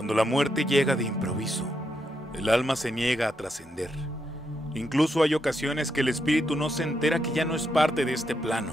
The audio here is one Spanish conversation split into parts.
Cuando la muerte llega de improviso, el alma se niega a trascender. Incluso hay ocasiones que el espíritu no se entera que ya no es parte de este plano.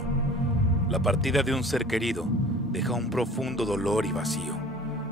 La partida de un ser querido deja un profundo dolor y vacío.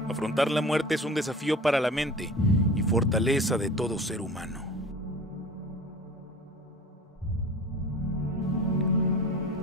Afrontar la muerte es un desafío para la mente y fortaleza de todo ser humano.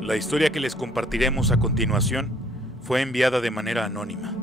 La historia que les compartiremos a continuación fue enviada de manera anónima,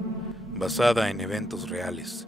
basada en eventos reales.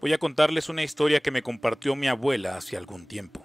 Voy a contarles una historia que me compartió mi abuela hace algún tiempo.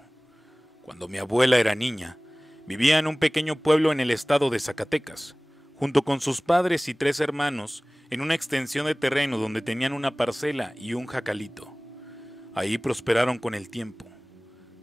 Cuando mi abuela era niña, vivía en un pequeño pueblo en el estado de Zacatecas, junto con sus padres y tres hermanos, en una extensión de terreno donde tenían una parcela y un jacalito. Ahí prosperaron con el tiempo.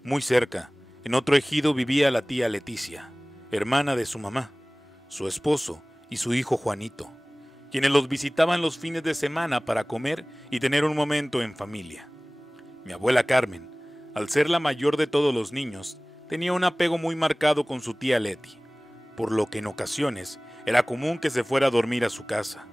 Muy cerca, en otro ejido vivía la tía Leticia, hermana de su mamá, su esposo y su hijo Juanito quienes los visitaban los fines de semana para comer y tener un momento en familia. Mi abuela Carmen, al ser la mayor de todos los niños, tenía un apego muy marcado con su tía Leti, por lo que en ocasiones era común que se fuera a dormir a su casa.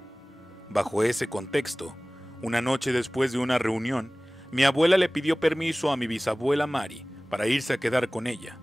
Bajo ese contexto, una noche después de una reunión, mi abuela le pidió permiso a mi bisabuela Mari para irse a quedar con ella,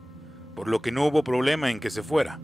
por lo que no hubo problema en que se fuera.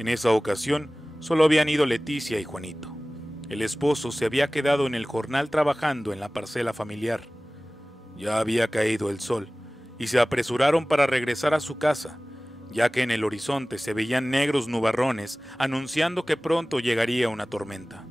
En esa ocasión solo habían ido Leticia y Juanito. El esposo se había quedado en el jornal trabajando en la parcela familiar. Ya había caído el sol y se apresuraron para regresar a su casa, ya que en el horizonte se veían negros nubarrones anunciando que pronto llegaría una tormenta.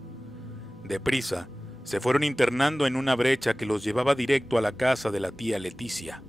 Deprisa, se fueron internando en una brecha que los llevaba directo a la casa de la tía Leticia.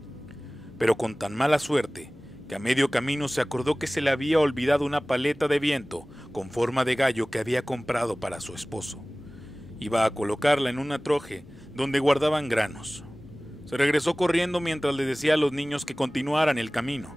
Pero con tan mala suerte que a medio camino se acordó que se le había olvidado una paleta de viento con forma de gallo que había comprado para su esposo. Iba a colocarla en una troje donde guardaban granos. Se regresó corriendo mientras le decía a los niños que continuaran el camino.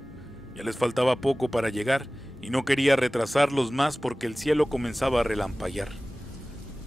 Ya les faltaba poco para llegar y no quería retrasarlos más porque el cielo comenzaba a relampaguear.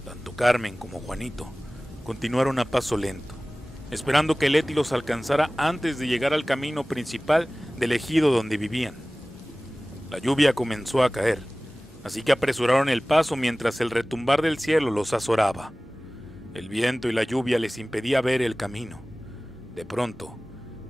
Tanto Carmen como Juanito continuaron a paso lento, esperando que Leti los alcanzara antes de llegar al camino principal del ejido donde vivían. La lluvia comenzó a caer así que apresuraron el paso mientras el retumbar del cielo los azoraba. El viento y la lluvia les impedía ver el camino. De pronto,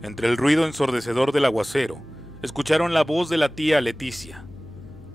entre el ruido ensordecedor del aguacero, escucharon la voz de la tía Leticia.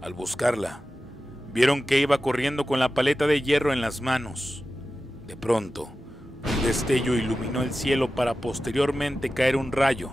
Al buscarla, vieron que iba corriendo con la paleta de hierro en las manos. De pronto, un destello iluminó el cielo para posteriormente caer un rayo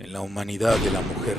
en la humanidad de la mujer.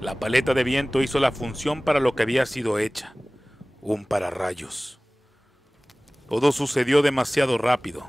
La paleta de viento hizo la función para lo que había sido hecha, un pararrayos. Todo sucedió demasiado rápido.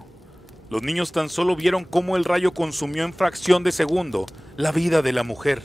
Los niños tan solo vieron cómo el rayo consumió en fracción de segundo la vida de la mujer,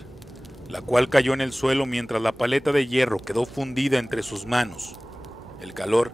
la cual cayó en el suelo mientras la paleta de hierro quedó fundida entre sus manos. El calor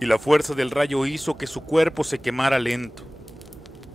y la fuerza del rayo hizo que su cuerpo se quemara lento.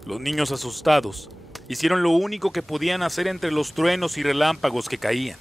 Los niños asustados hicieron lo único que podían hacer entre los truenos y relámpagos que caían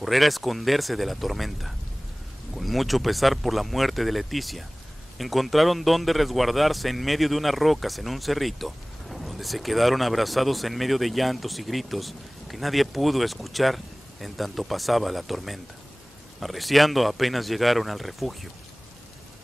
correr a esconderse de la tormenta. Con mucho pesar por la muerte de Leticia, encontraron dónde resguardarse en medio de unas rocas en un cerrito, donde se quedaron abrazados en medio de llantos y gritos que nadie pudo escuchar en tanto pasaba la tormenta. Arreciando apenas llegaron al refugio.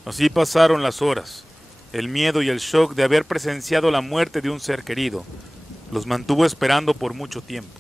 Así pasaron las horas. El miedo y el shock de haber presenciado la muerte de un ser querido los mantuvo esperando por mucho tiempo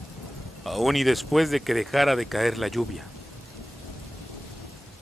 aún y después de que dejara de caer la lluvia.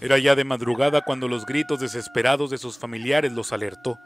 Era ya de madrugada cuando los gritos desesperados de sus familiares los alertó.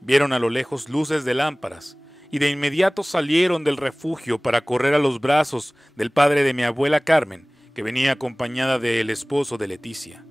Vieron a lo lejos luces de lámparas y de inmediato salieron del refugio para correr a los brazos del padre de mi abuela Carmen, que venía acompañada del esposo de Leticia.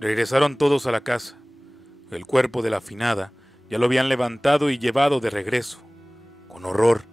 Regresaron todos a la casa. El cuerpo de la afinada ya lo habían levantado y llevado de regreso. Con horror,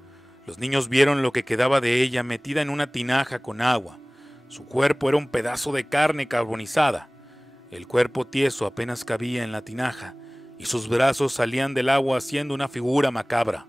los niños vieron lo que quedaba de ella metida en una tinaja con agua. Su cuerpo era un pedazo de carne carbonizada. El cuerpo tieso apenas cabía en la tinaja y sus brazos salían del agua haciendo una figura macabra.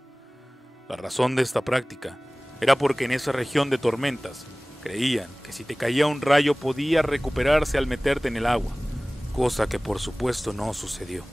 La razón de esta práctica era porque en esa región de tormentas creían que si te caía un rayo podía recuperarse al meterte en el agua, cosa que por supuesto no sucedió.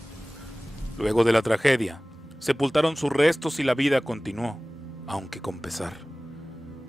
Luego de la tragedia, sepultaron sus restos y la vida continuó aunque con pesar.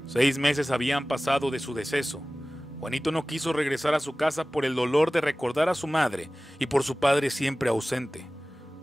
Seis meses habían pasado de su deceso. Juanito no quiso regresar a su casa por el dolor de recordar a su madre y por su padre siempre ausente,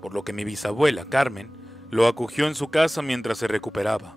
por lo que mi bisabuela, Carmen, Lo acogió en su casa mientras se recuperaba,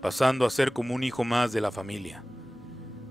pasando a ser como un hijo más de la familia.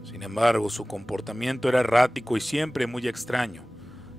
Sin embargo, su comportamiento era errático y siempre muy extraño,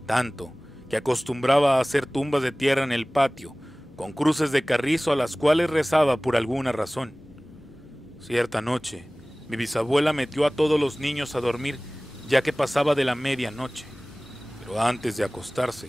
tanto que acostumbraba a hacer tumbas de tierra en el patio, con cruces de carrizo a las cuales rezaba por alguna razón. Cierta noche, mi bisabuela metió a todos los niños a dormir ya que pasaba de la medianoche, pero antes de acostarse,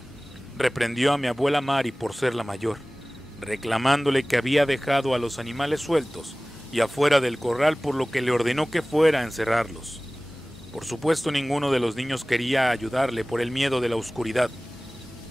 reprendió a mi abuela Mari por ser la mayor, reclamándole que había dejado a los animales sueltos y afuera del corral por lo que le ordenó que fuera a encerrarlos. Por supuesto ninguno de los niños quería ayudarle por el miedo de la oscuridad.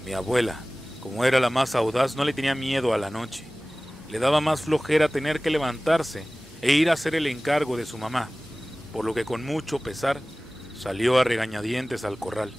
Mi abuela, como era la más audaz, no le tenía miedo a la noche. Le daba más flojera tener que levantarse e ir a hacer el encargo de su mamá, por lo que con mucho pesar salió a regañadientes al corral.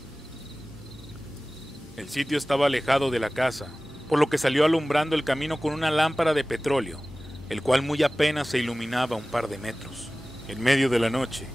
El sitio estaba alejado de la casa, por lo que salió alumbrando el camino con una lámpara de petróleo, el cual muy apenas se iluminaba un par de metros. En medio de la noche,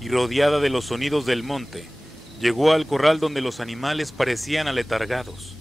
y rodeada de los sonidos del monte, llegó al corral donde los animales parecían aletargados,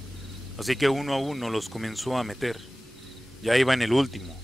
así que uno a uno los comenzó a meter. Ya iba en el último,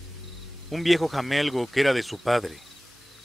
un viejo jamelgo que era de su padre,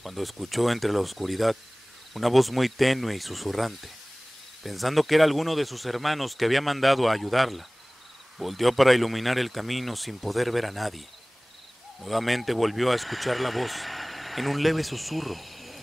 cuando escuchó entre la oscuridad una voz muy tenue y susurrante, pensando que era alguno de sus hermanos que había mandado a ayudarla. Volteó para iluminar el camino sin poder ver a nadie. Nuevamente volvió a escuchar la voz, en un leve susurro,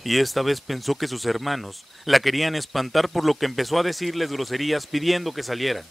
y esta vez pensó que sus hermanos la querían espantar por lo que empezó a decirles groserías pidiendo que salieran.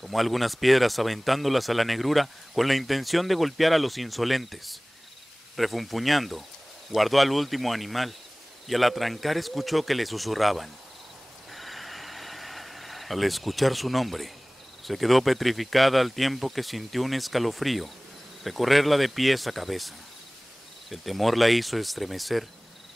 Tomó algunas piedras aventándolas a la negrura con la intención de golpear a los insolentes. Refunfuñando, guardó al último animal y al atrancar escuchó que le susurraban. Al escuchar su nombre, se quedó petrificada al tiempo que sintió un escalofrío recorrerla de pies a cabeza. El temor la hizo estremecer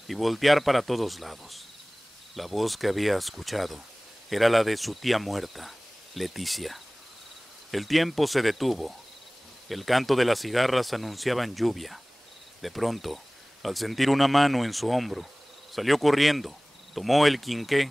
y voltear para todos lados. La voz que había escuchado era la de su tía muerta, Leticia. El tiempo se detuvo. El canto de las cigarras anunciaban lluvia. De pronto, al sentir una mano en su hombro, salió corriendo, tomó el quinqué,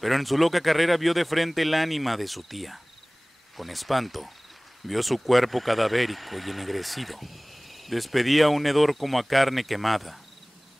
pero en su loca carrera vio de frente el ánima de su tía. Con espanto, vio su cuerpo cadavérico y ennegrecido. Despedía un hedor como a carne quemada.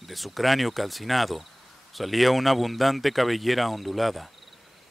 De su cráneo calcinado salía una abundante cabellera ondulada,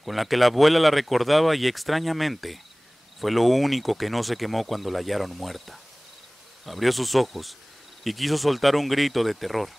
con la que la abuela la recordaba y extrañamente fue lo único que no se quemó cuando la hallaron muerta. Abrió sus ojos y quiso soltar un grito de terror,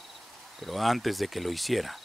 pero antes de que lo hiciera,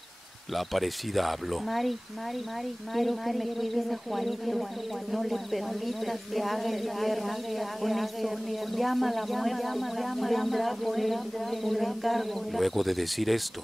la aparecida habló. Mari, Mari, Mari, quiero que me cuides de Juanito, no le permitas que haga el infierno con eso. Llama a la muerte, vendrá por él, te lo encargo. Luego de decir esto,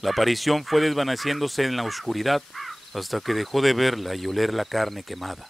la aparición fue desvaneciéndose en la oscuridad hasta que dejó de verla y oler la carne quemada.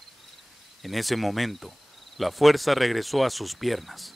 En ese momento, la fuerza regresó a sus piernas,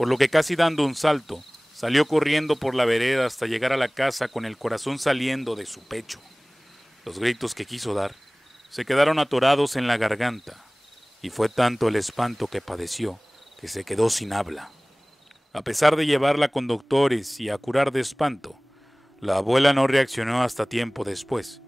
por lo que casi dando un salto, Salió corriendo por la vereda hasta llegar a la casa con el corazón saliendo de su pecho. Los gritos que quiso dar se quedaron atorados en la garganta, y fue tanto el espanto que padeció que se quedó sin habla. A pesar de llevarla con doctores y a curar de espanto, la abuela no reaccionó hasta tiempo después,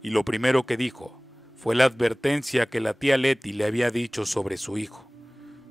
y lo primero que dijo fue la advertencia que la tía Leti le había dicho sobre su hijo.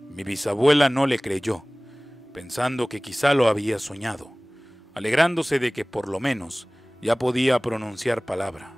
Mi bisabuela no le creyó, pensando que quizá lo había soñado, alegrándose de que por lo menos ya podía pronunciar palabra.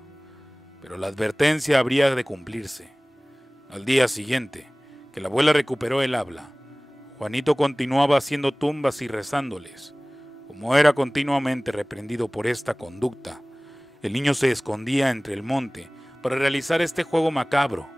Pero la advertencia habría de cumplirse. Al día siguiente, que la abuela recuperó el habla, Juanito continuaba haciendo tumbas y rezándoles. Como era continuamente reprendido por esta conducta, el niño se escondía entre el monte para realizar este juego macabro,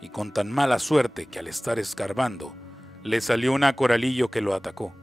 y con tan mala suerte que al estar escarbando, le salió un coralillo que lo atacó,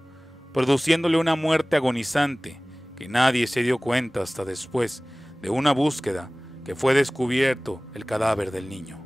produciéndole una muerte agonizante que nadie se dio cuenta hasta después de una búsqueda que fue descubierto el cadáver del niño.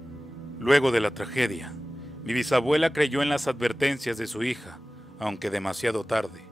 Luego de la tragedia, mi bisabuela creyó en las advertencias de su hija, aunque demasiado tarde.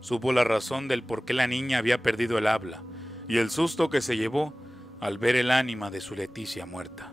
Supo la razón del por qué la niña había perdido el habla y el susto que se llevó al ver el ánima de su Leticia muerta.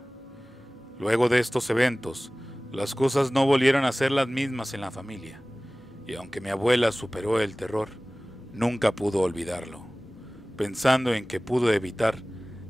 Luego de estos eventos, las cosas no volvieron a ser las mismas en la familia, y aunque mi abuela superó el terror, nunca pudo olvidarlo, pensando en que pudo evitar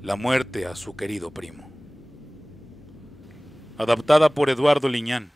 la muerte a su querido primo. Adaptada por Eduardo Liñán,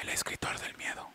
el escritor del miedo.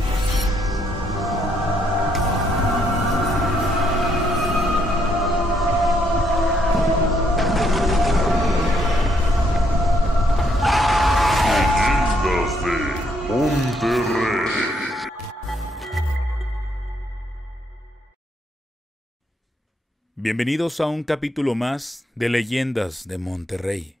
Bienvenidos a un capítulo más de Leyendas de Monterrey.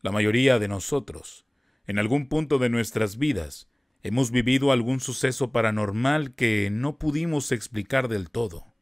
La mayoría de nosotros, en algún punto de nuestras vidas, hemos vivido algún suceso paranormal que no pudimos explicar del todo.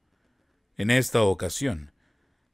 En esta ocasión,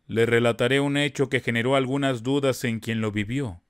le relataré un hecho que generó algunas dudas en quien lo vivió,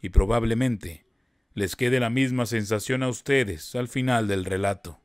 y probablemente les quede la misma sensación a ustedes al final del relato.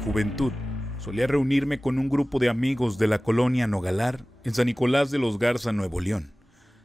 Juventud, solía reunirme con un grupo de amigos de la colonia Nogalar en San Nicolás de los Garza, Nuevo León.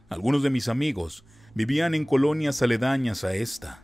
Algunos de mis amigos vivían en colonias aledañas a esta.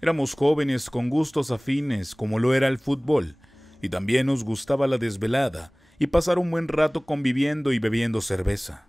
Éramos jóvenes con gustos afines como lo era el fútbol, y también nos gustaba la desvelada y pasar un buen rato conviviendo y bebiendo cerveza.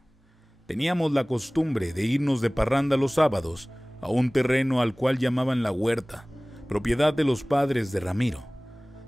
Teníamos la costumbre de irnos de parranda los sábados a un terreno al cual llamaban la huerta, propiedad de los padres de Ramiro.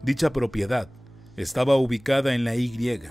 Dicha propiedad estaba ubicada en la Y,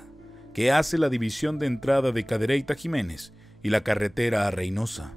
que hace la división de entrada de Cadereyta Jiménez y la carretera a Reynosa.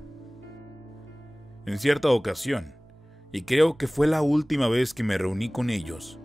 En cierta ocasión, y creo que fue la última vez que me reuní con ellos,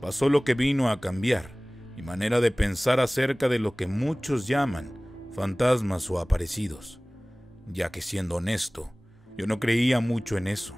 pasó lo que vino a cambiar mi manera de pensar acerca de lo que muchos llaman fantasmas o aparecidos, ya que siendo honesto, yo no creía mucho en eso.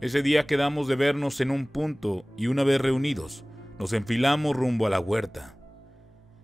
Ese día quedamos de vernos en un punto y una vez reunidos, nos enfilamos rumbo a la huerta.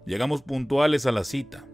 Llegamos puntuales a la cita.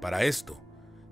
Para esto,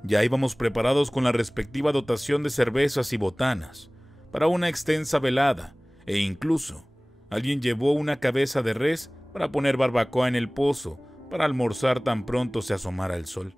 ya íbamos preparados con la respectiva dotación de cervezas y botanas, para una extensa velada, e incluso alguien llevó una cabeza de res para poner barbacoa en el pozo, para almorzar tan pronto se asomara el sol.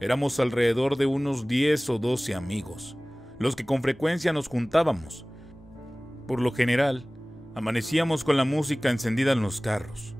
Éramos alrededor de unos 10 o 12 amigos, los que con frecuencia nos juntábamos. Por lo general, amanecíamos con la música encendida en los carros.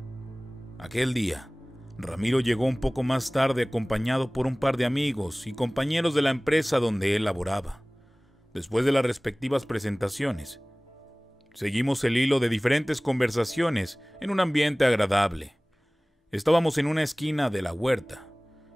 Aquel día, Ramiro llegó un poco más tarde acompañado por un par de amigos y compañeros de la empresa donde él laboraba. Después de las respectivas presentaciones, seguimos el hilo de diferentes conversaciones en un ambiente agradable. Estábamos en una esquina de la huerta.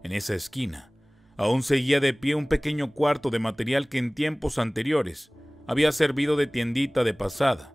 En esa esquina Aún seguía de pie un pequeño cuarto de material que en tiempos anteriores había servido de tiendita de pasada,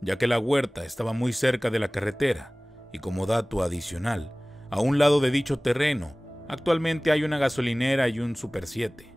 ya que la huerta estaba muy cerca de la carretera, y como dato adicional, a un lado de dicho terreno, actualmente hay una gasolinera y un Super 7.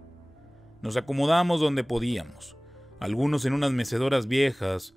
Nos acomodamos donde podíamos, algunos en unas mecedoras viejas,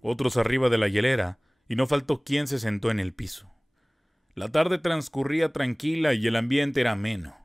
otros arriba de la hielera, y no faltó quien se sentó en el piso. La tarde transcurría tranquila y el ambiente era ameno.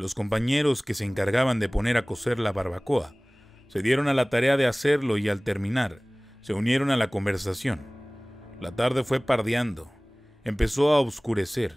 Los compañeros que se encargaban de poner a cocer la barbacoa se dieron a la tarea de hacerlo y al terminar se unieron a la conversación. La tarde fue pardeando. Empezó a oscurecer.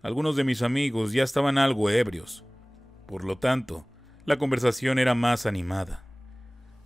Algunos de mis amigos ya estaban algo ebrios. Por lo tanto, la conversación era más animada.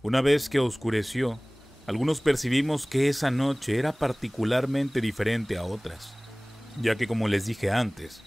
Una vez que oscureció, algunos percibimos que esa noche era particularmente diferente a otras, ya que como les dije antes,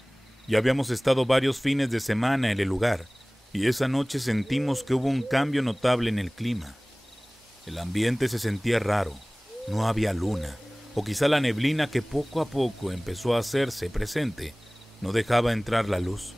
ya habíamos estado varios fines de semana en el lugar, y esa noche sentimos que hubo un cambio notable en el clima. El ambiente se sentía raro, no había luna, o quizá la neblina que poco a poco empezó a hacerse presente no dejaba entrar la luz.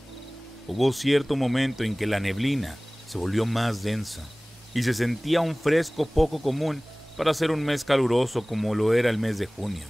Hubo cierto momento en que la neblina se volvió más densa y se sentía un fresco poco común para ser un mes caluroso como lo era el mes de junio.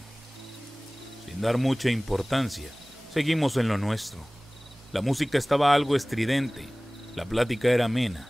Sin dar mucha importancia, Seguimos en lo nuestro. La música estaba algo estridente, la plática era amena.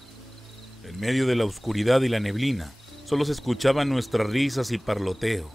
En medio de la oscuridad y la neblina, solo se escuchaban nuestras risas y parloteo.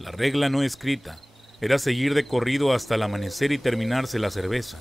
La regla no escrita era seguir de corrido hasta el amanecer y terminarse la cerveza.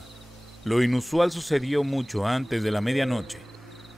Lo inusual sucedió mucho antes de la medianoche,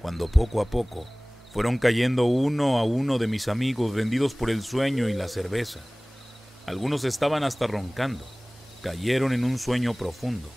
cuando poco a poco fueron cayendo uno a uno de mis amigos rendidos por el sueño y la cerveza. Algunos estaban hasta roncando cayeron en un sueño profundo,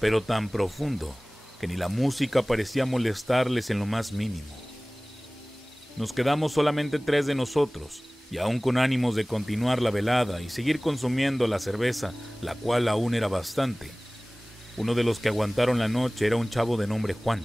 pero tan profundo que ni la música parecía molestarles en lo más mínimo. Nos quedamos solamente tres de nosotros, y aún con ánimos de continuar la velada y seguir consumiendo la cerveza, la cual aún era bastante. Uno de los que aguantaron la noche era un chavo de nombre Juan,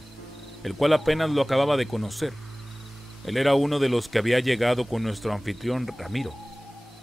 el cual apenas lo acababa de conocer. Él era uno de los que había llegado con nuestro anfitrión Ramiro.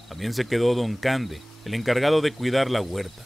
También se quedó don Cande, el encargado de cuidar la huerta.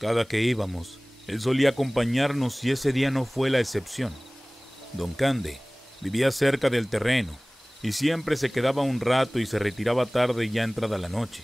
Cada que íbamos, él solía acompañarnos y ese día no fue la excepción. Don Cande vivía cerca del terreno y siempre se quedaba un rato y se retiraba tarde ya entrada la noche.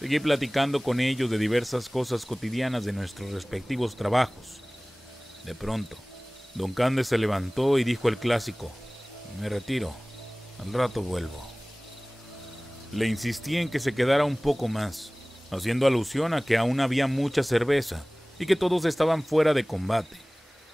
Seguí platicando con ellos de diversas cosas cotidianas de nuestros respectivos trabajos. De pronto, don Cande se levantó y dijo el clásico, me retiro, al rato vuelvo. Le insistí en que se quedara un poco más, haciendo alusión a que aún había mucha cerveza y que todos estaban fuera de combate,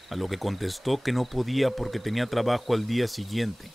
a lo que contestó que no podía porque tenía trabajo al día siguiente.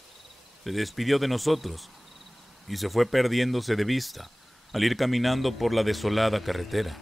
Se despidió de nosotros y se fue perdiéndose de vista al ir caminando por la desolada carretera.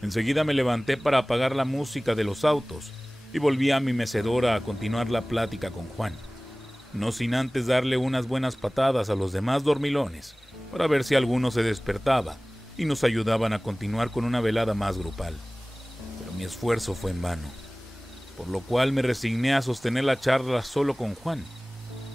Enseguida me levanté para apagar la música de los autos y volví a mi mecedora a continuar la plática con Juan, no sin antes darle unas buenas patadas a los demás dormilones para ver si alguno se despertaba y nos ayudaban a continuar con una velada más grupal. Pero mi esfuerzo fue en vano, por lo cual me resigné a sostener la charla solo con Juan.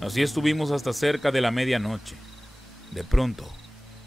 Así estuvimos hasta cerca de la medianoche. De pronto,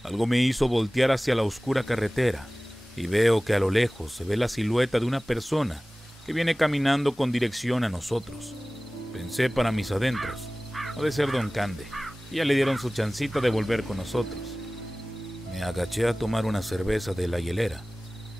algo me hizo voltear hacia la oscura carretera y veo que a lo lejos se ve la silueta de una persona que viene caminando con dirección a nosotros. Pensé para mis adentros, de ser don Cande, ya le dieron su chancita de volver con nosotros. Me agaché a tomar una cerveza de la hielera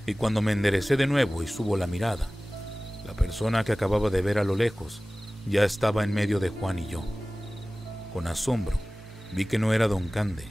y cuando me enderecé de nuevo y subo la mirada, la persona que acababa de ver a lo lejos ya estaba en medio de Juan y yo. Con asombro, vi que no era don Cande.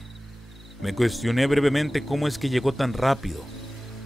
Me cuestioné brevemente cómo es que llegó tan rápido,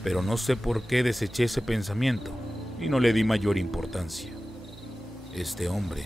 pero no sé por qué deseché ese pensamiento y no le di mayor importancia. Este hombre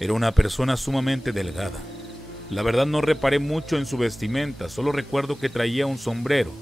era una persona sumamente delgada. La verdad no reparé mucho en su vestimenta, solo recuerdo que traía un sombrero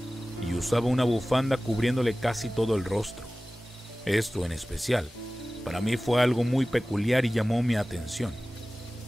y usaba una bufanda cubriéndole casi todo el rostro. Esto en especial, para mí fue algo muy peculiar y llamó mi atención,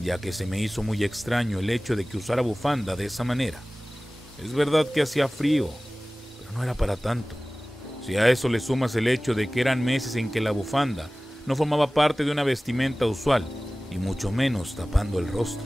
ya que se me hizo muy extraño el hecho de que usara bufanda de esa manera. Es verdad que hacía frío, pero no era para tanto. Si a eso le sumas el hecho de que eran meses en que la bufanda no formaba parte de una vestimenta usual, y mucho menos tapando el rostro.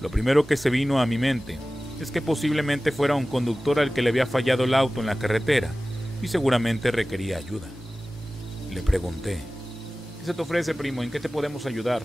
Lo primero que se vino a mi mente es que posiblemente fuera un conductor al que le había fallado el auto en la carretera y seguramente requería ayuda. Le pregunté, ¿qué se te ofrece, primo? ¿En qué te podemos ayudar?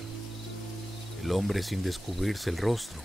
El hombre, sin descubrirse el rostro,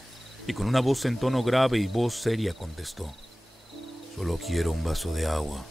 y con una voz en tono grave y voz seria contestó, Solo quiero un vaso de agua.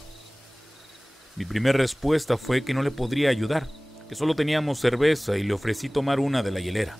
Mi primera respuesta fue que no le podría ayudar, que solo teníamos cerveza y le ofrecí tomar una de la hielera.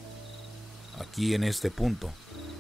Aquí en este punto,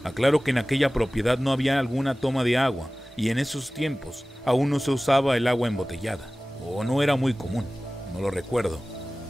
aclaro que en aquella propiedad no había alguna toma de agua y en esos tiempos aún no se usaba el agua embotellada, o no era muy común, no lo recuerdo,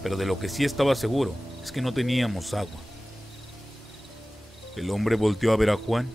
pero de lo que sí estaba seguro es que no teníamos agua. El hombre volteó a ver a Juan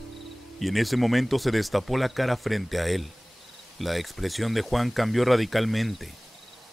y en ese momento se destapó la cara frente a él. La expresión de Juan cambió radicalmente.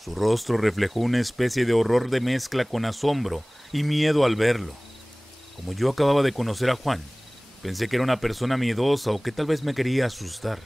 Su rostro reflejó una especie de horror de mezcla con asombro y miedo al verlo. Como yo acababa de conocer a Juan, pensé que era una persona miedosa o que tal vez me quería asustar.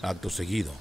Acto seguido,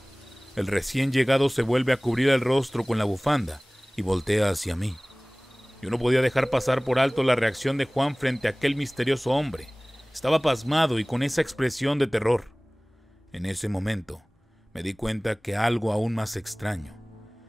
el recién llegado se vuelve a cubrir el rostro con la bufanda y voltea hacia mí. Yo no podía dejar pasar por alto la reacción de Juan frente a aquel misterioso hombre. Estaba pasmado y con esa expresión de terror. En ese momento, me di cuenta que algo aún más extraño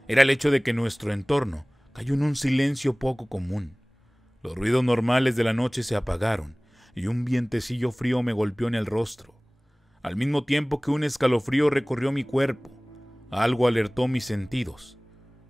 era el hecho de que nuestro entorno cayó en un silencio poco común. Los ruidos normales de la noche se apagaron y un vientecillo frío me golpeó en el rostro, al mismo tiempo que un escalofrío recorrió mi cuerpo. Algo alertó mis sentidos.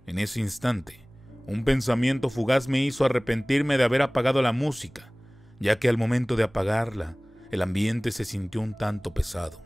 En ese instante, un pensamiento fugaz me hizo arrepentirme de haber apagado la música, ya que al momento de apagarla, el ambiente se sintió un tanto pesado.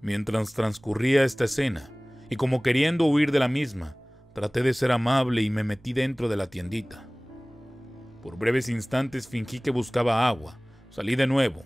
Mientras transcurría esta escena, y como queriendo huir de la misma, traté de ser amable y me metí dentro de la tiendita. Por breves instantes fingí que buscaba agua. Salí de nuevo.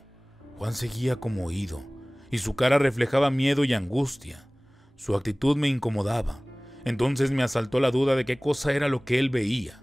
Juan seguía como oído, y su cara reflejaba miedo y angustia. Su actitud me incomodaba. Entonces me asaltó la duda de qué cosa era lo que él veía.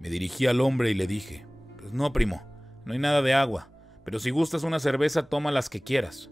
Me dirigí al hombre y le dije, Pues no, primo, no hay nada de agua, pero si gustas una cerveza, toma las que quieras.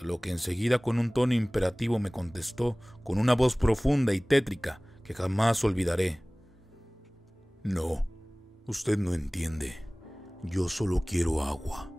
Lo que enseguida con un tono imperativo me contestó, con una voz profunda y tétrica que jamás olvidaré. No, usted no entiende. Yo solo quiero agua.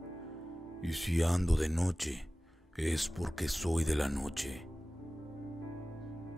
Y si ando de noche, es porque soy de la noche.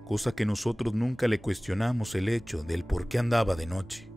Cosa que nosotros nunca le cuestionamos el hecho del por qué andaba de noche.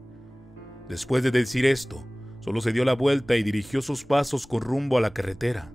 Después de decir esto, solo se dio la vuelta y dirigió sus pasos con rumbo a la carretera.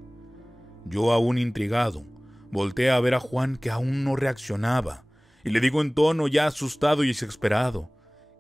Yo, aún intrigado, volteé a ver a Juan que aún no reaccionaba, y le digo en tono ya asustado y desesperado,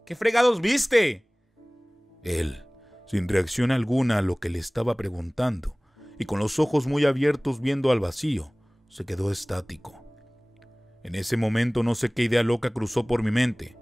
¿Qué fregados viste? Él, sin reacción alguna a lo que le estaba preguntando, y con los ojos muy abiertos viendo al vacío, se quedó estático. En ese momento no sé qué idea loca cruzó por mi mente,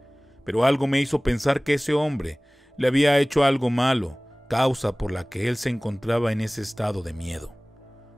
pero algo me hizo pensar que ese hombre le había hecho algo malo, causa por la que él se encontraba en ese estado de miedo.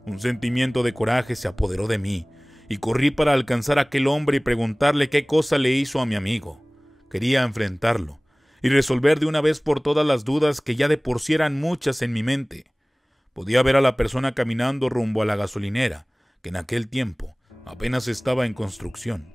Un sentimiento de coraje se apoderó de mí, y corrí para alcanzar a aquel hombre y preguntarle qué cosa le hizo a mi amigo. Quería enfrentarlo y resolver de una vez por todas las dudas que ya de por sí eran muchas en mi mente. Podía ver a la persona caminando rumbo a la gasolinera, que en aquel tiempo apenas estaba en construcción.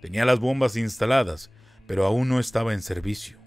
Tenía las bombas instaladas, pero aún no estaba en servicio.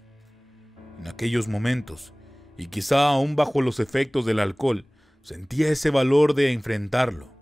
En aquellos momentos, y quizá aún bajo los efectos del alcohol, sentía ese valor de enfrentarlo.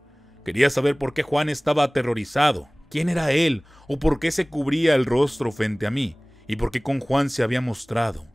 Quería saber por qué Juan estaba aterrorizado, quién era él o por qué se cubría el rostro frente a mí y por qué con Juan se había mostrado.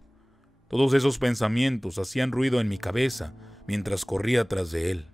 Todos esos pensamientos hacían ruido en mi cabeza mientras corría tras de él.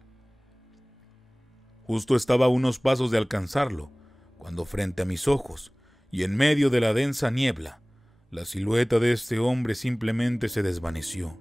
Justo estaba a unos pasos de alcanzarlo, cuando frente a mis ojos, y en medio de la densa niebla, la silueta de este hombre simplemente se desvaneció.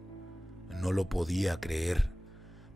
No lo podía creer.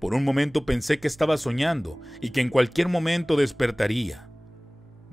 Por un momento pensé que estaba soñando y que en cualquier momento despertaría.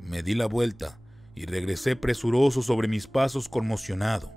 Me di la vuelta y regresé presuroso sobre mis pasos conmocionado.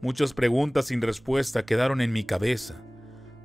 Muchas preguntas sin respuesta quedaron en mi cabeza.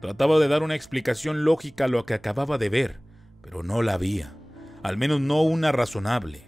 Trataba de dar una explicación lógica a lo que acababa de ver, pero no la había, al menos no una razonable.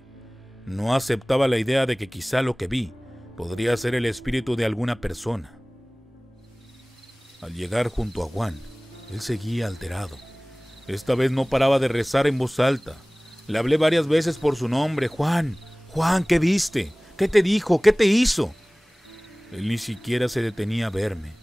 No aceptaba la idea de que quizá lo que vi podría ser el espíritu de alguna persona. Al llegar junto a Juan, él seguía alterado. Esta vez no paraba de rezar en voz alta, le hablé varias veces por su nombre. Juan, Juan, ¿qué viste? ¿Qué te dijo? ¿Qué te hizo? Él ni siquiera se detenía a verme.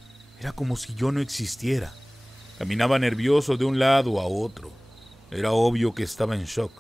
Era como si yo no existiera. Caminaba nervioso de un lado a otro. Era obvio que estaba en shock,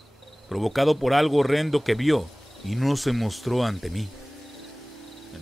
provocado por algo horrendo que vio y no se mostró ante mí.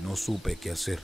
No supe qué hacer.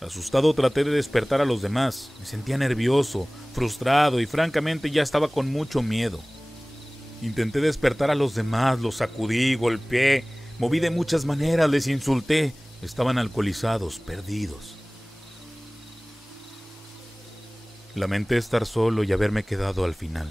Asustado traté de despertar a los demás. Me sentía nervioso, frustrado y francamente ya estaba con mucho miedo. Intenté despertar a los demás, los sacudí, golpeé, moví de muchas maneras, les insulté. Estaban alcoholizados, perdidos. Lamenté estar solo y haberme quedado al final.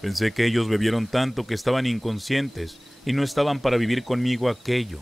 Pensé que ellos bebieron tanto que estaban inconscientes y no estaban para vivir conmigo aquello.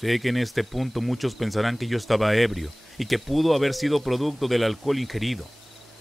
Sé que en este punto muchos pensarán que yo estaba ebrio y que pudo haber sido producto del alcohol ingerido,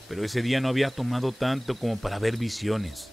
pero ese día no había tomado tanto como para ver visiones.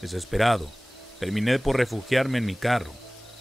Desesperado, terminé por refugiarme en mi carro.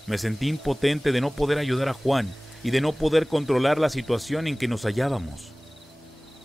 Me sentí impotente de no poder ayudar a Juan y de no poder controlar la situación en que nos hallábamos.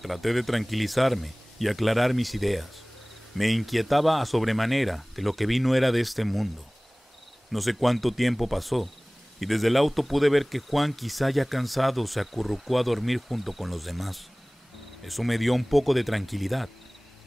Traté de tranquilizarme y aclarar mis ideas. Me inquietaba a sobremanera que lo que vi no era de este mundo. No sé cuánto tiempo pasó, y desde el auto pude ver que Juan quizá ya cansado se acurrucó a dormir junto con los demás. Eso me dio un poco de tranquilidad.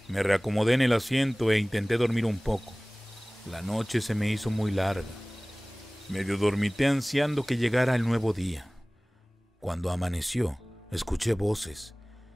Me reacomodé en el asiento e intenté dormir un poco. La noche se me hizo muy larga. Medio dormité ansiando que llegara el nuevo día. Cuando amaneció, escuché voces,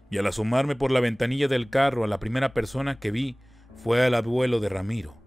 y al asomarme por la ventanilla del carro a la primera persona que vi fue al abuelo de Ramiro.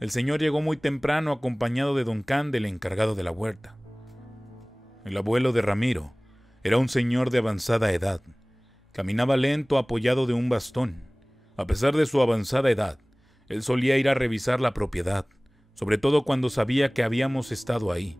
El señor llegó muy temprano acompañado de don Candel, encargado de la huerta. El abuelo de Ramiro era un señor de avanzada edad. Caminaba lento apoyado de un bastón. A pesar de su avanzada edad, él solía ir a revisar la propiedad, sobre todo cuando sabía que habíamos estado ahí.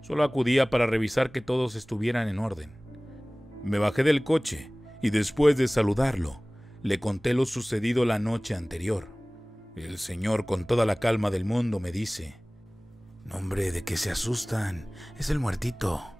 Solo acudía para revisar que todos estuvieran en orden. Me bajé del coche y después de saludarlo, le conté lo sucedido la noche anterior. El señor, con toda la calma del mundo, me dice, Nombre, ¿de qué se asustan? Es el muertito.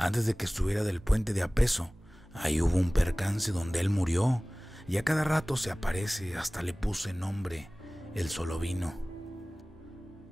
Antes de que estuviera del puente de Apeso, ahí hubo un percance donde él murió y a cada rato se aparece, hasta le puse nombre, el solo vino.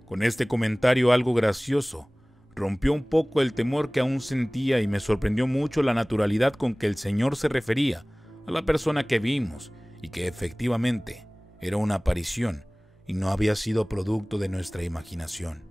Con este comentario algo gracioso, rompió un poco el temor que aún sentía y me sorprendió mucho la naturalidad con que el Señor se refería a la persona que vimos y que efectivamente era una aparición y no había sido producto de nuestra imaginación.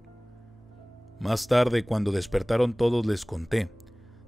Más tarde, cuando despertaron todos, les conté,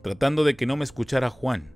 tratando de que no me escuchara Juan.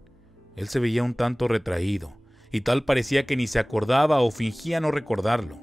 Él se veía un tanto retraído, y tal parecía que ni se acordaba o fingía no recordarlo.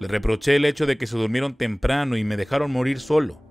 Le reproché el hecho de que se durmieron temprano y me dejaron morir solo.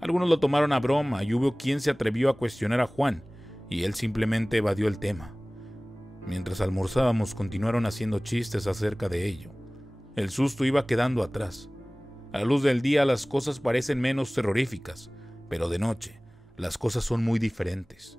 Algunos lo tomaron a broma y hubo quien se atrevió a cuestionar a Juan, y él simplemente evadió el tema. Mientras almorzábamos continuaron haciendo chistes acerca de ello. El susto iba quedando atrás. A la luz del día las cosas parecen menos terroríficas, pero de noche las cosas son muy diferentes.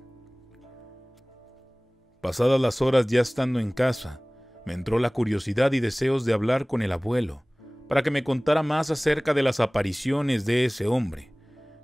Pasadas las horas ya estando en casa, me entró la curiosidad y deseos de hablar con el abuelo, para que me contara más acerca de las apariciones de ese hombre,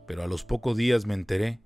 pero a los pocos días me enteré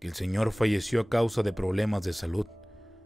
que el señor falleció a causa de problemas de salud,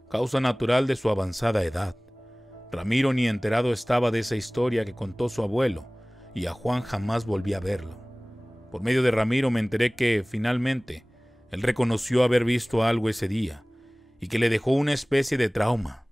causa natural de su avanzada edad. Ramiro ni enterado estaba de esa historia que contó su abuelo, y a Juan jamás volví a verlo. Por medio de Ramiro me enteré que, finalmente, él reconoció haber visto algo ese día, y que le dejó una especie de trauma,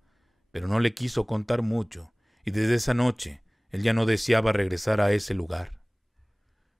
pero no le quiso contar mucho, y desde esa noche él ya no deseaba regresar a ese lugar.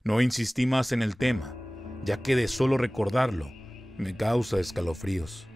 No insistí más en el tema, ya que de solo recordarlo me causa escalofríos.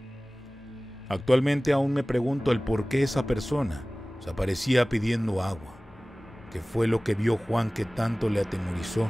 Actualmente aún me pregunto el por qué esa persona se aparecía pidiendo agua que fue lo que vio Juan que tanto le atemorizó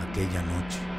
aquella noche.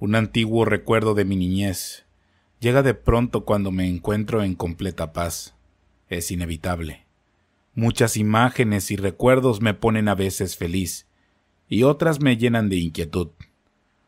Un antiguo recuerdo de mi niñez llega de pronto cuando me encuentro en completa paz. Es inevitable. Muchas imágenes y recuerdos me ponen a veces feliz y otras me llenan de inquietud.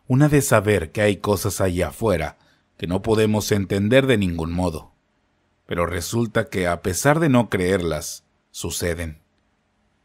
Una de saber que hay cosas allá afuera que no podemos entender de ningún modo pero resulta que a pesar de no creerlas, suceden.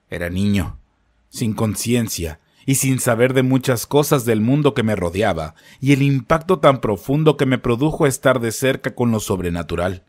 Era niño, sin conciencia y sin saber de muchas cosas del mundo que me rodeaba, y el impacto tan profundo que me produjo estar de cerca con lo sobrenatural.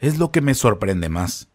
Es lo que me sorprende más.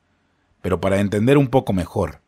Pero para entender un poco mejor,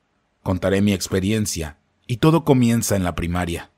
contaré mi experiencia, y todo comienza en la primaria.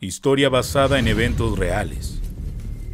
Historia basada en eventos reales.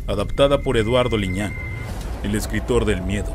Adaptada por Eduardo Liñán, el escritor del miedo.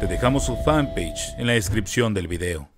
Te dejamos su fanpage en la descripción del video.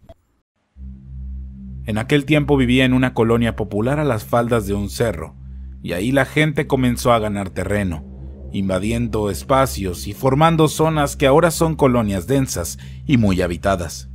En aquel tiempo vivía en una colonia popular a las faldas de un cerro, y ahí la gente comenzó a ganar terreno, invadiendo espacios y formando zonas que ahora son colonias densas y muy habitadas.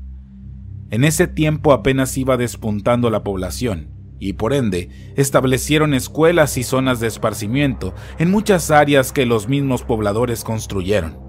En ese tiempo apenas iba despuntando la población, y por ende establecieron escuelas y zonas de esparcimiento en muchas áreas que los mismos pobladores construyeron.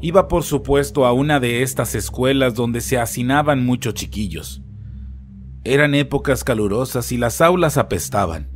Iba por supuesto a una de estas escuelas donde se hacinaban muchos chiquillos. Eran épocas calurosas y las aulas apestaban,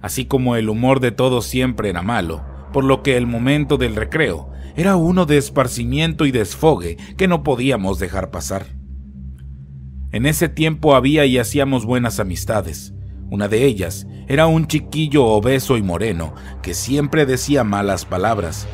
así como el humor de todos siempre era malo, por lo que el momento del recreo era uno de esparcimiento y desfogue que no podíamos dejar pasar. En ese tiempo había y hacíamos buenas amistades. Una de ellas era un chiquillo obeso y moreno que siempre decía malas palabras,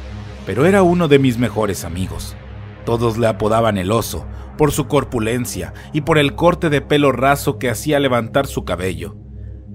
pero era uno de mis mejores amigos. Todos le apodaban el oso, por su corpulencia y por el corte de pelo raso que hacía levantar su cabello,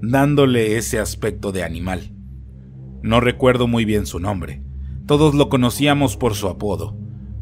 dándole ese aspecto de animal. No recuerdo muy bien su nombre. Todos lo conocíamos por su apodo,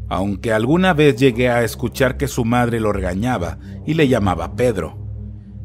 aunque alguna vez llegué a escuchar que su madre lo regañaba y le llamaba Pedro.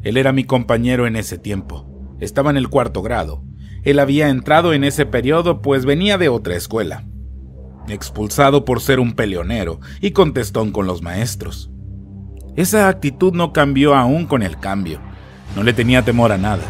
Él era mi compañero en ese tiempo. Estaba en el cuarto grado. Él había entrado en ese periodo pues venía de otra escuela. Expulsado por ser un peleonero y contestón con los maestros. Esa actitud no cambió aún con el cambio. No le tenía temor a nada.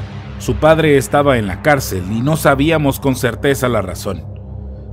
Su padre estaba en la cárcel y no sabíamos con certeza la razón.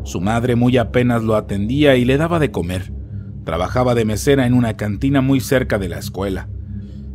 Su madre muy apenas lo atendía y le daba de comer. Trabajaba de mesera en una cantina muy cerca de la escuela.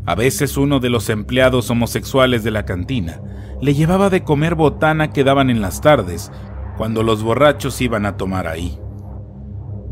A veces uno de los empleados homosexuales de la cantina le llevaba de comer botana que daban en las tardes, cuando los borrachos iban a tomar ahí.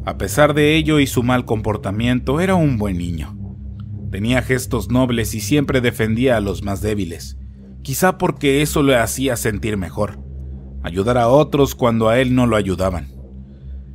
A pesar de ello y su mal comportamiento, era un buen niño. Tenía gestos nobles y siempre defendía a los más débiles, quizá porque eso le hacía sentir mejor, ayudar a otros cuando a él no lo ayudaban.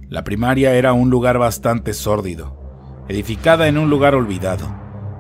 La primaria era un lugar bastante sórdido, edificada en un lugar olvidado,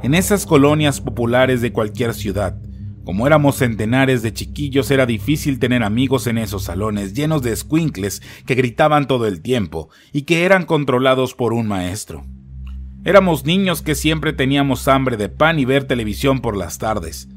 en esas colonias populares de cualquier ciudad, como éramos centenares de chiquillos, era difícil tener amigos en esos salones llenos de squinkles que gritaban todo el tiempo y que eran controlados por un maestro. Éramos niños que siempre teníamos hambre de pan y ver televisión por las tardes.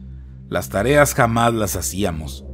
Las tareas jamás las hacíamos.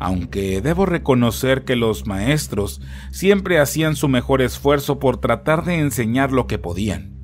Aunque debo reconocer que los maestros siempre hacían su mejor esfuerzo por tratar de enseñar lo que podían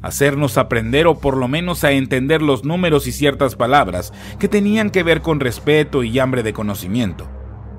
hacernos aprender o por lo menos a entender los números y ciertas palabras que tenían que ver con respeto y hambre de conocimiento,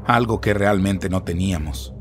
algo que realmente no teníamos.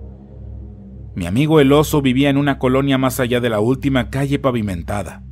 Mi amigo el oso vivía en una colonia más allá de la última calle pavimentada.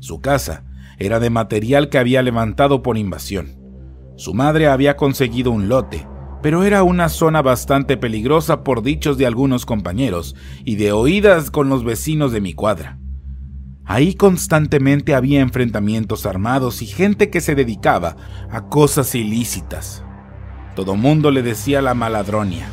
Su casa era de material que había levantado por invasión. Su madre había conseguido un lote, pero era una zona bastante peligrosa por dichos de algunos compañeros y de oídas con los vecinos de mi cuadra. Ahí constantemente había enfrentamientos armados y gente que se dedicaba a cosas ilícitas. Todo mundo le decía la maladronia,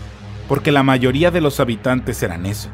porque la mayoría de los habitantes eran eso.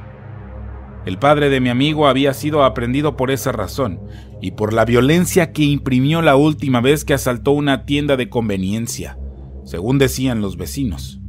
El padre de mi amigo había sido aprendido por esa razón y por la violencia que imprimió la última vez que asaltó una tienda de conveniencia, según decían los vecinos.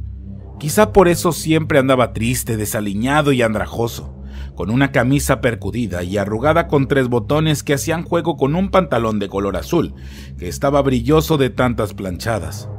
Quizá por eso siempre andaba triste, desaliñado y andrajoso con una camisa percudida y arrugada con tres botones que hacían juego con un pantalón de color azul, que estaba brilloso de tantas planchadas,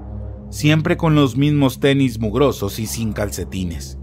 siempre con los mismos tenis mugrosos y sin calcetines.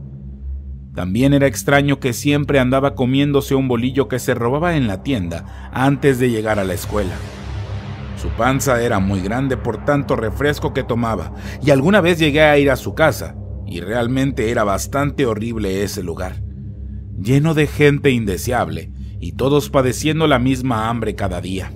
También era extraño que siempre andaba comiéndose un bolillo que se robaba en la tienda antes de llegar a la escuela. Su panza era muy grande por tanto refresco que tomaba, y alguna vez llegué a ir a su casa, y realmente era bastante horrible ese lugar lleno de gente indeseable, y todos padeciendo la misma hambre cada día.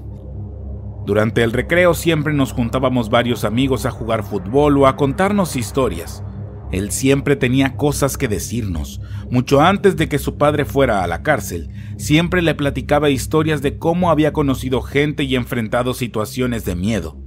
Durante el recreo siempre nos juntábamos varios amigos a jugar fútbol o a contarnos historias. Él siempre tenía cosas que decirnos. Mucho antes de que su padre fuera a la cárcel, siempre le platicaba historias de cómo había conocido gente y enfrentado situaciones de miedo,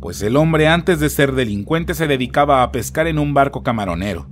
pues el hombre antes de ser delincuente se dedicaba a pescar en un barco camaronero.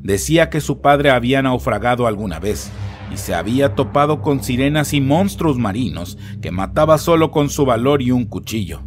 Decía que su padre había naufragado alguna vez y se había topado con sirenas y monstruos marinos que mataba solo con su valor y un cuchillo.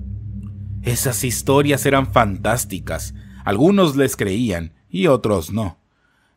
Esas historias eran fantásticas, algunos les creían y otros no,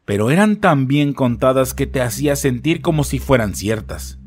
pero eran tan bien contadas que te hacía sentir como si fueran ciertas.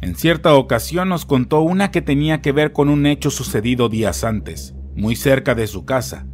En cierta ocasión nos contó una que tenía que ver con un hecho sucedido días antes, muy cerca de su casa,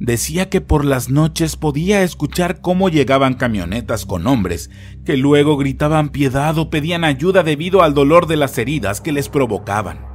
Decía que por las noches podía escuchar cómo llegaban camionetas con hombres, que luego gritaban piedad o pedían ayuda debido al dolor de las heridas que les provocaban.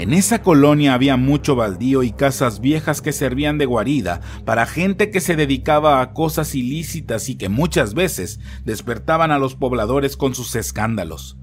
En esa colonia había mucho baldío y casas viejas que servían de guarida para gente que se dedicaba a cosas ilícitas y que muchas veces despertaban a los pobladores con sus escándalos.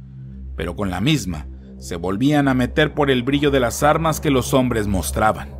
Pero con la misma, se volvían a meter por el brillo de las armas que los hombres mostraban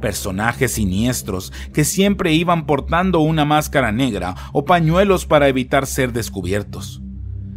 personajes siniestros que siempre iban portando una máscara negra o pañuelos para evitar ser descubiertos.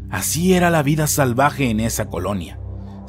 Así era la vida salvaje en esa colonia,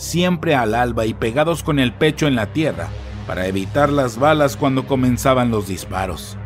siempre al alba y pegados con el pecho en la tierra para evitar las balas cuando comenzaban los disparos.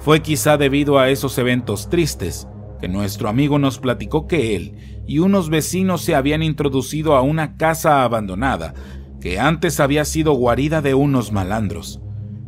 Fue quizá debido a esos eventos tristes que nuestro amigo nos platicó que él y unos vecinos se habían introducido a una casa abandonada que antes había sido guarida de unos malandros,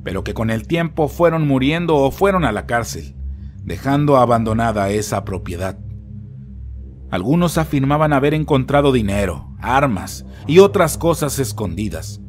pero que con el tiempo fueron muriendo o fueron a la cárcel, dejando abandonada esa propiedad. Algunos afirmaban haber encontrado dinero, armas y otras cosas escondidas,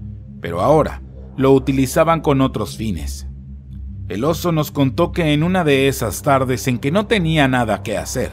pero ahora lo utilizaban con otros fines. El oso nos contó que en una de esas tardes en que no tenía nada que hacer,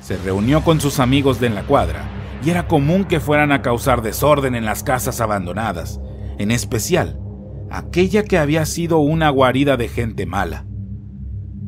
se reunió con sus amigos de la cuadra y era común que fueran a causar desorden en las casas abandonadas, en especial aquella que había sido una guarida de gente mala.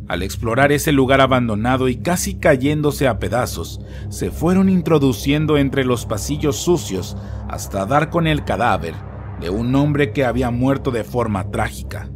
Al explorar ese lugar abandonado y casi cayéndose a pedazos, se fueron introduciendo entre los pasillos sucios hasta dar con el cadáver de un hombre que había muerto de forma trágica.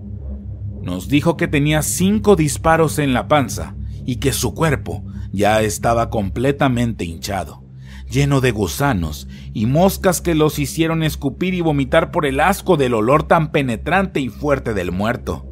Nos dijo que tenía cinco disparos en la panza y que su cuerpo ya estaba completamente hinchado, lleno de gusanos y moscas que los hicieron escupir y vomitar por el asco del olor tan penetrante y fuerte del muerto.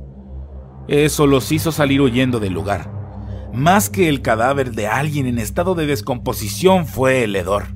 Eso los hizo salir huyendo del lugar. Más que el cadáver de alguien en estado de descomposición fue el hedor.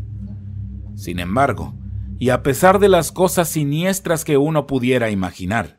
Sin embargo, y a pesar de las cosas siniestras que uno pudiera imaginar,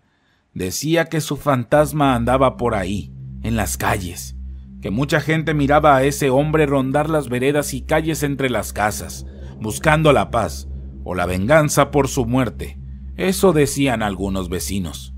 decía que su fantasma andaba por ahí, en las calles, que mucha gente miraba a ese hombre rondar las veredas y calles entre las casas, buscando la paz o la venganza por su muerte. Eso decían algunos vecinos.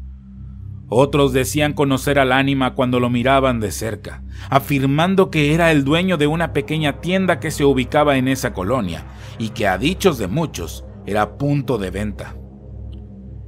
Otros decían conocer al ánima cuando lo miraban de cerca, afirmando que era el dueño de una pequeña tienda que se ubicaba en esa colonia y que a dichos de muchos era punto de venta.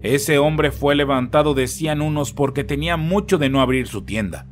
Ese hombre fue levantado, decían unos, porque tenía mucho de no abrir su tienda,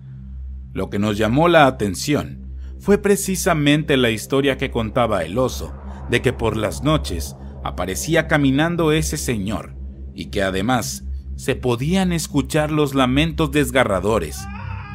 lo que nos llamó la atención fue precisamente la historia que contaba el oso, de que por las noches aparecía caminando ese señor, y que además se podían escuchar los lamentos desgarradores,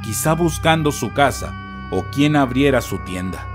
quizá buscando su casa o quien abriera su tienda.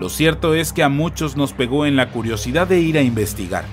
Lo cierto es que a muchos nos pegó en la curiosidad de ir a investigar.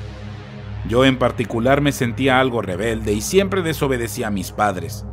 Yo en particular me sentía algo rebelde y siempre desobedecía a mis padres,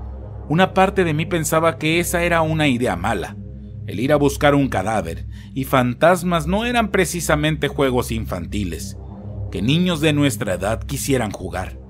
una parte de mí pensaba que esa era una idea mala, el ir a buscar un cadáver, y fantasmas no eran precisamente juegos infantiles, que niños de nuestra edad quisieran jugar.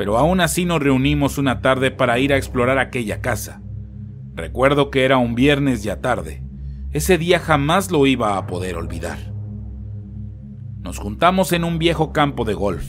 Pero aún así nos reunimos una tarde para ir a explorar aquella casa. Recuerdo que era un viernes ya tarde. Ese día jamás lo iba a poder olvidar. Nos juntamos en un viejo campo de golf.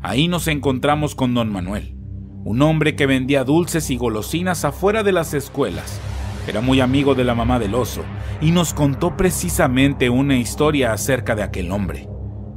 Ahí nos encontramos con don Manuel un hombre que vendía dulces y golosinas afuera de las escuelas. Era muy amigo de la mamá del oso y nos contó precisamente una historia acerca de aquel hombre,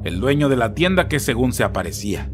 el dueño de la tienda que según se aparecía,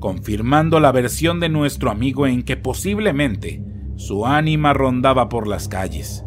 confirmando la versión de nuestro amigo en que posiblemente su ánima rondaba por las calles,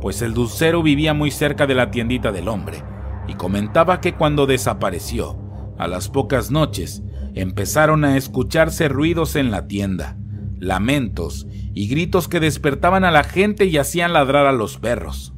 pues el dulcero vivía muy cerca de la tiendita del hombre y comentaba que cuando desapareció, a las pocas noches, empezaron a escucharse ruidos en la tienda, lamentos y gritos que despertaban a la gente y hacían ladrar a los perros.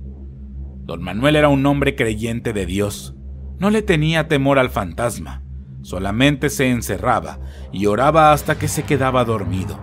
Don Manuel era un hombre creyente de Dios. No le tenía temor al fantasma, solamente se encerraba y oraba hasta que se quedaba dormido.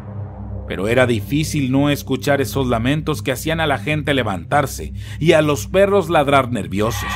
Pero era difícil no escuchar esos lamentos que hacían a la gente levantarse y a los perros ladrar nerviosos.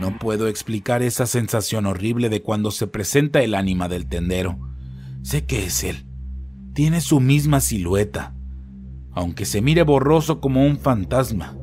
No puedo explicar esa sensación horrible de cuando se presenta el ánima del tendero. Sé que es él. Tiene su misma silueta, aunque se mire borroso como un fantasma.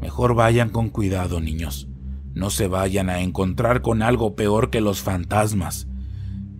Mejor vayan con cuidado, niños. No se vayan a encontrar con algo peor que los fantasmas.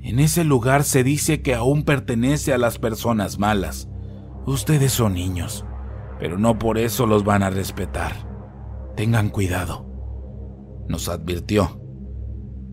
En ese lugar se dice que aún pertenece a las personas malas. Ustedes son niños, pero no por eso los van a respetar. Tengan cuidado nos advirtió.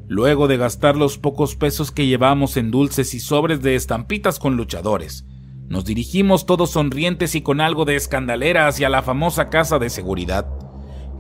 Luego de gastar los pocos pesos que llevamos en dulces y sobres de estampitas con luchadores, nos dirigimos todos sonrientes y con algo de escandalera hacia la famosa casa de seguridad,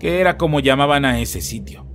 que era como llamaban a ese sitio.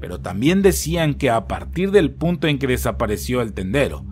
Pero también decían que a partir del punto en que desapareció el tendero,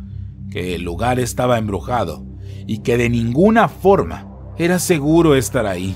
que el lugar estaba embrujado y que de ninguna forma era seguro estar ahí.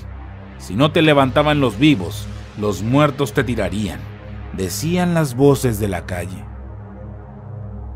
Si no te levantaban los vivos, los muertos te tirarían decían las voces de la calle.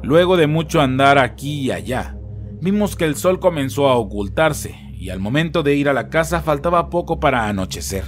Luego de mucho andar aquí y allá, vimos que el sol comenzó a ocultarse y al momento de ir a la casa faltaba poco para anochecer.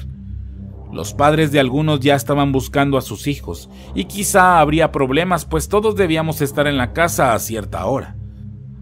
Los padres de algunos ya estaban buscando a sus hijos y quizá habría problemas pues todos debíamos estar en la casa a cierta hora.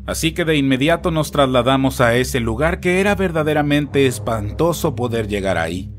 Así que de inmediato nos trasladamos a ese lugar que era verdaderamente espantoso poder llegar ahí.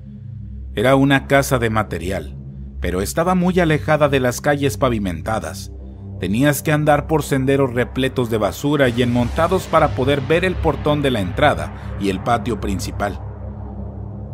Era una casa de material, pero estaba muy alejada de las calles pavimentadas. Tenías que andar por senderos repletos de basura y enmontados para poder ver el portón de la entrada y el patio principal.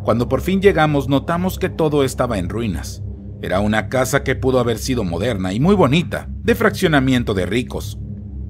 Cuando por fin llegamos notamos que todo estaba en ruinas. Era una casa que pudo haber sido moderna y muy bonita, de fraccionamiento de ricos.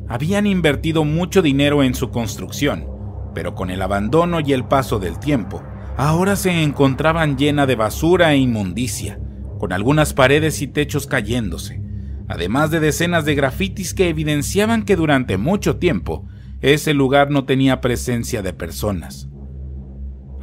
Habían invertido mucho dinero en su construcción, pero con el abandono y el paso del tiempo, ahora se encontraban llena de basura e inmundicia con algunas paredes y techos cayéndose, además de decenas de grafitis que evidenciaban que durante mucho tiempo ese lugar no tenía presencia de personas.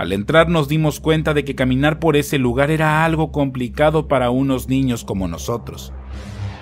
Al entrar nos dimos cuenta de que caminar por ese lugar era algo complicado para unos niños como nosotros.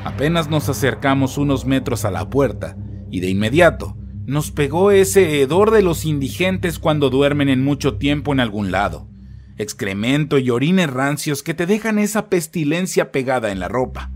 Apenas nos acercamos unos metros a la puerta y de inmediato nos pegó ese hedor de los indigentes cuando duermen en mucho tiempo en algún lado. Excremento y orines rancios que te dejan esa pestilencia pegada en la ropa.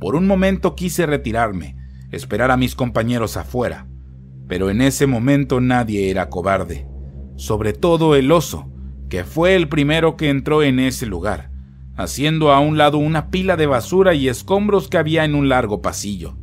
Por un momento quise retirarme, esperar a mis compañeros afuera, pero en ese momento nadie era cobarde, sobre todo el oso, que fue el primero que entró en ese lugar, haciendo a un lado una pila de basura y escombros que había en un largo pasillo.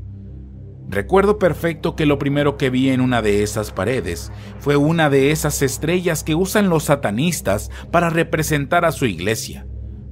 Recuerdo perfecto que lo primero que vi en una de esas paredes fue una de esas estrellas que usan los satanistas para representar a su iglesia,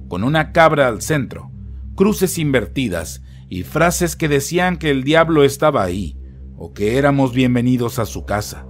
con una cabra al centro, cruces invertidas y frases que decían que el diablo estaba ahí o que éramos bienvenidos a su casa.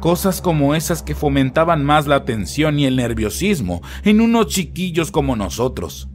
Cosas como esas que fomentaban más la tensión y el nerviosismo en unos chiquillos como nosotros.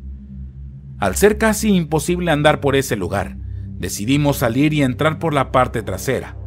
Al ser casi imposible andar por ese lugar, decidimos salir y entrar por la parte trasera,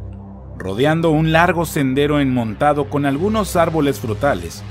rodeando un largo sendero enmontado con algunos árboles frutales.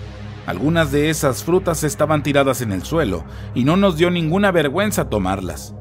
Algunas de esas frutas estaban tiradas en el suelo y no nos dio ninguna vergüenza tomarlas.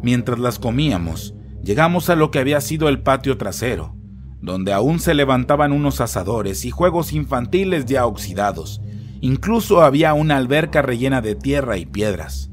Mientras las comíamos, llegamos a lo que había sido el patio trasero, donde aún se levantaban unos asadores y juegos infantiles ya oxidados. Incluso había una alberca rellena de tierra y piedras.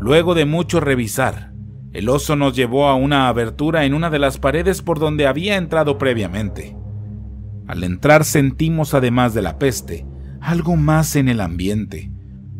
Luego de mucho revisar, el oso nos llevó a una abertura en una de las paredes por donde había entrado previamente. Al entrar sentimos, además de la peste, algo más en el ambiente.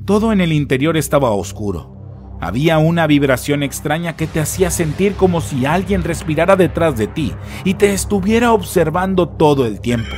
Todo en el interior estaba oscuro. Había una vibración extraña que te hacía sentir como si alguien respirara detrás de ti y te estuviera observando todo el tiempo.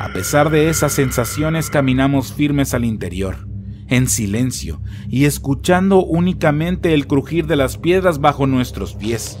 A pesar de esas sensaciones caminamos firmes al interior en silencio y escuchando únicamente el crujir de las piedras bajo nuestros pies,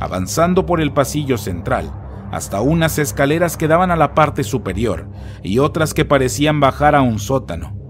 avanzando por el pasillo central hasta unas escaleras que daban a la parte superior y otras que parecían bajar a un sótano.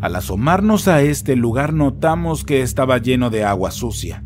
Al asomarnos a este lugar notamos que estaba lleno de agua sucia.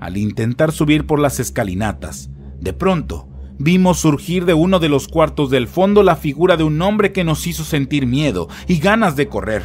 Al intentar subir por las escalinatas, de pronto vimos surgir de uno de los cuartos del fondo la figura de un hombre que nos hizo sentir miedo y ganas de correr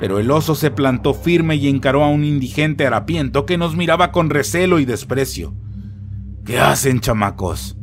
pero el oso se plantó firme y encaró a un indigente harapiento que nos miraba con recelo y desprecio. ¿Qué hacen, chamacos?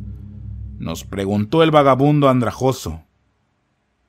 nos preguntó el vagabundo andrajoso.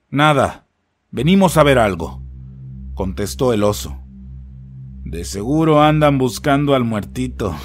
Nada, venimos a ver algo, contestó el oso. De seguro andan buscando al muertito.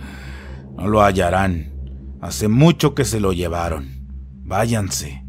no lo hallarán. Hace mucho que se lo llevaron. Váyanse.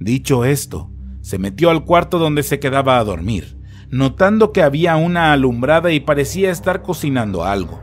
Dicho esto, se metió al cuarto donde se quedaba a dormir, notando que había una alumbrada y parecía estar cocinando algo.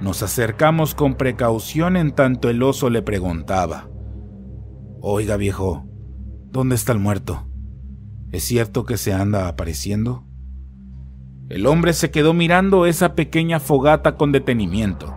Nos acercamos con precaución en tanto el oso le preguntaba. Oiga viejo, ¿dónde está el muerto? ¿Es cierto que se anda apareciendo? El hombre se quedó mirando esa pequeña fogata con detenimiento.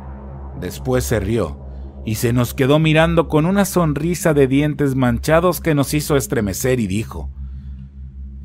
Después se rió y se nos quedó mirando con una sonrisa de dientes manchados que nos hizo estremecer y dijo,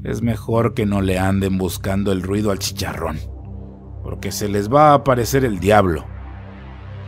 es mejor que no le anden buscando el ruido al chicharrón, porque se les va a aparecer el diablo.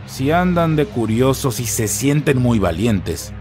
Si andan de curiosos y se sienten muy valientes,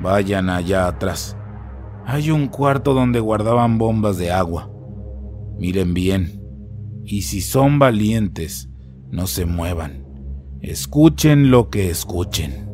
vayan allá atrás. Hay un cuarto donde guardaban bombas de agua. Miren bien, y si son valientes, no se muevan. Escuchen lo que escuchen.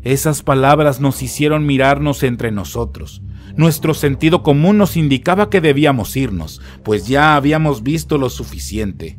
Esas palabras nos hicieron mirarnos entre nosotros, nuestro sentido común nos indicaba que debíamos irnos, pues ya habíamos visto lo suficiente.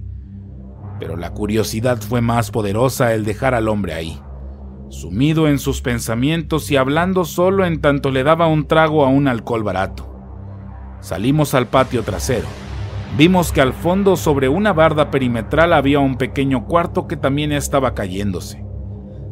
Pero la curiosidad fue más poderosa el dejar al hombre ahí, sumido en sus pensamientos y hablando solo en tanto le daba un trago a un alcohol barato. Salimos al patio trasero. Vimos que al fondo sobre una barda perimetral había un pequeño cuarto que también estaba cayéndose.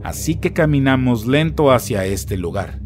Así que caminamos lento hacia este lugar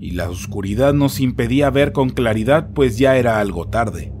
y la oscuridad nos impedía ver con claridad pues ya era algo tarde.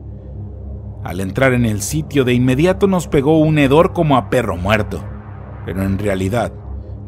Al entrar en el sitio de inmediato nos pegó un hedor como a perro muerto, pero en realidad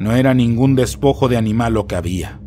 no era ningún despojo de animal lo que había.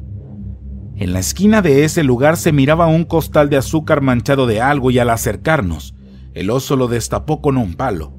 En la esquina de ese lugar se miraba un costal de azúcar manchado de algo y al acercarnos, el oso lo destapó con un palo,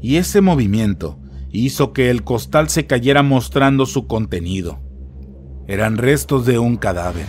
y ese movimiento hizo que el costal se cayera mostrando su contenido. Eran restos de un cadáver,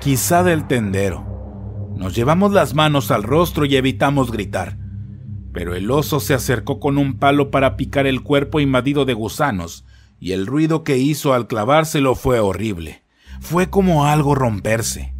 quizá del tendero. Nos llevamos las manos al rostro y evitamos gritar, pero el oso se acercó con un palo para picar el cuerpo invadido de gusanos, y el ruido que hizo al clavárselo fue horrible. Fue como algo romperse.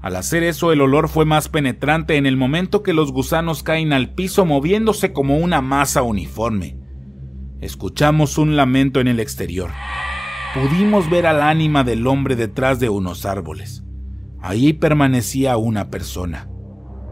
Al hacer eso el olor fue más penetrante en el momento que los gusanos caen al piso moviéndose como una masa uniforme. Escuchamos un lamento en el exterior. Pudimos ver al ánima del hombre detrás de unos árboles. Ahí permanecía una persona.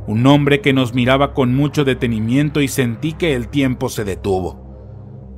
Un hombre que nos miraba con mucho detenimiento y sentí que el tiempo se detuvo.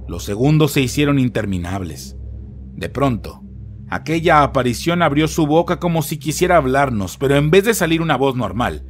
Los segundos se hicieron interminables. De pronto, Aquella aparición abrió su boca como si quisiera hablarnos, pero en vez de salir una voz normal,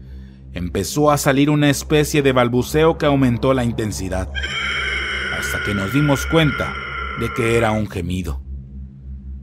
empezó a salir una especie de balbuceo que aumentó la intensidad, hasta que nos dimos cuenta de que era un gemido.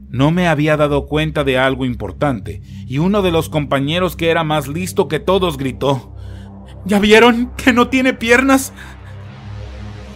No me había dado cuenta de algo importante, y uno de los compañeros que era más listo que todos gritó, ¿Ya vieron que no tiene piernas?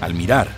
Al mirar,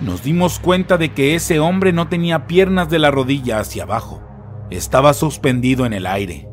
nos dimos cuenta de que ese hombre no tenía piernas de la rodilla hacia abajo. Estaba suspendido en el aire.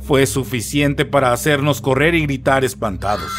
Fue suficiente para hacernos correr y gritar espantados.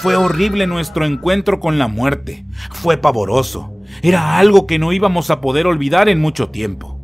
Fue horrible nuestro encuentro con la muerte. Fue pavoroso. Era algo que no íbamos a poder olvidar en mucho tiempo.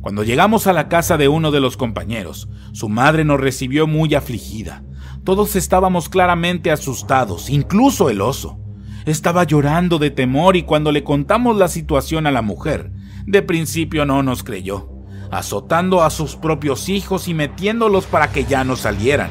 Cuando llegamos a la casa de uno de los compañeros, su madre nos recibió muy afligida. Todos estábamos claramente asustados, incluso el oso. Estaba llorando de temor y cuando le contamos la situación a la mujer, de principio no nos creyó azotando a sus propios hijos y metiéndolos para que ya no salieran.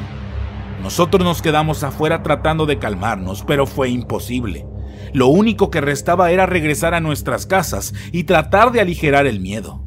Nosotros nos quedamos afuera tratando de calmarnos, pero fue imposible. Lo único que restaba era regresar a nuestras casas y tratar de aligerar el miedo.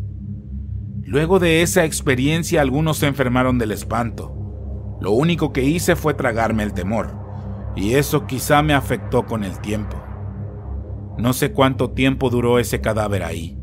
Luego de esa experiencia algunos se enfermaron del espanto. Lo único que hice fue tragarme el temor, y eso quizá me afectó con el tiempo. No sé cuánto tiempo duró ese cadáver ahí,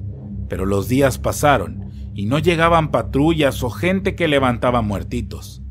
pero los días pasaron y no llegaban patrullas o gente que levantaba muertitos.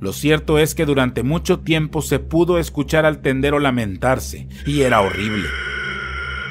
Lo cierto es que durante mucho tiempo se pudo escuchar al tendero lamentarse, y era horrible,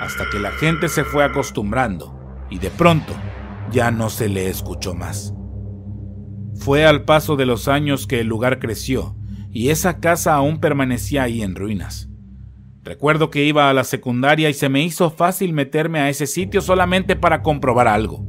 hasta que la gente se fue acostumbrando, y de pronto ya no se le escuchó más. Fue al paso de los años que el lugar creció, y esa casa aún permanecía ahí en ruinas. Recuerdo que iba a la secundaria y se me hizo fácil meterme a ese sitio solamente para comprobar algo.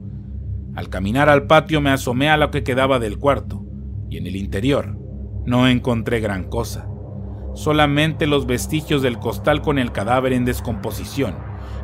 Al caminar al patio me asomé a lo que quedaba del cuarto, y en el interior no encontré gran cosa, solamente los vestigios del costal con el cadáver en descomposición,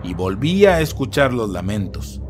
y volví a escuchar los lamentos,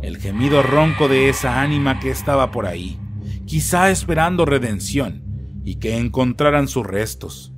el gemido ronco de esa ánima que estaba por ahí, quizá esperando redención, y que encontraran sus restos.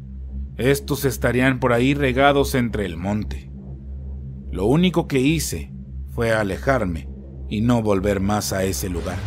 Estos estarían por ahí regados entre el monte. Lo único que hice fue alejarme y no volver más a ese lugar.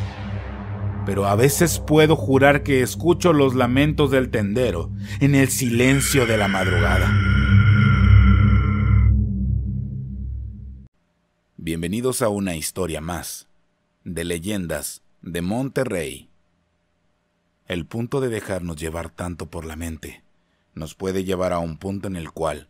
Pero a veces puedo jurar que escucho los lamentos del tendero en el silencio de la madrugada. Bienvenidos a una historia más de leyendas de Monterrey. El punto de dejarnos llevar tanto por la mente nos puede llevar a un punto en el cual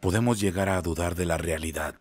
podemos llegar a dudar de la realidad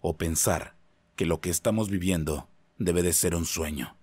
o pensar que lo que estamos viviendo debe de ser un sueño.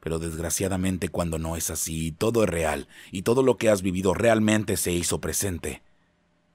Pero desgraciadamente cuando no es así y todo es real y todo lo que has vivido realmente se hizo presente,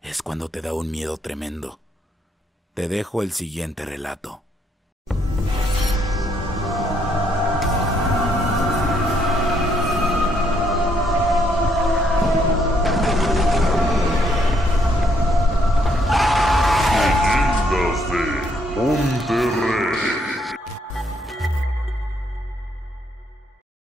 es cuando te da un miedo tremendo. Te dejo el siguiente relato.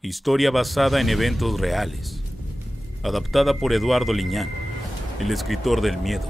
Historia basada en eventos reales. Adaptada por Eduardo Liñán, el escritor del miedo.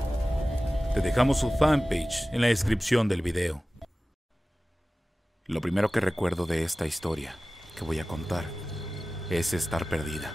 Te dejamos su fanpage en la descripción del video. Lo primero que recuerdo de esta historia que voy a contar es estar perdida.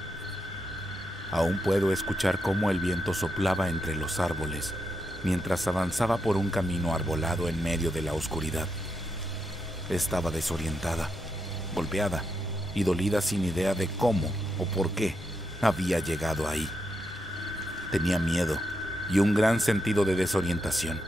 Aún puedo escuchar cómo el viento soplaba entre los árboles mientras avanzaba por un camino arbolado en medio de la oscuridad. Estaba desorientada, golpeada y dolida sin idea de cómo o por qué había llegado ahí. Tenía miedo y un gran sentido de desorientación,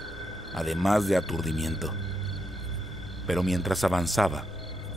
además de aturdimiento. Pero mientras avanzaba,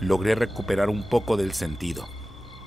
logré recuperar un poco del sentido,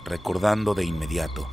recordando de inmediato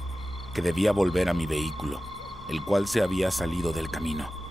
que debía volver a mi vehículo, el cual se había salido del camino.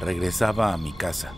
Regresaba a mi casa,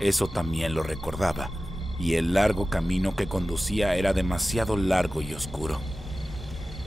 eso también lo recordaba, y el largo camino que conducía era demasiado largo y oscuro.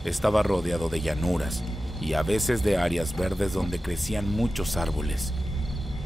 Estaba rodeado de llanuras y a veces de áreas verdes donde crecían muchos árboles.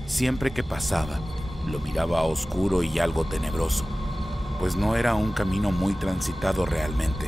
Siempre que pasaba, lo miraba oscuro y algo tenebroso, pues no era un camino muy transitado realmente.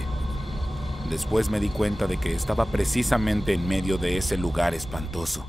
Después me di cuenta de que estaba precisamente en medio de ese lugar espantoso,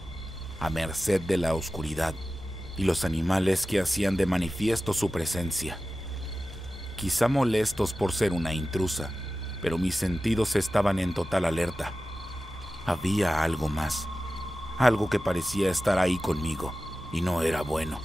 a merced de la oscuridad y los animales que hacían de manifiesto su presencia. Quizá molestos por ser una intrusa, pero mis sentidos estaban en total alerta. Había algo más, algo que parecía estar ahí conmigo, y no era bueno,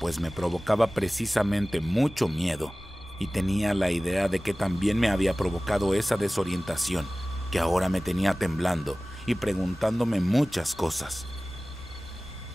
pues me provocaba precisamente mucho miedo, y tenía la idea de que también me había provocado esa desorientación que ahora me tenía temblando y preguntándome muchas cosas.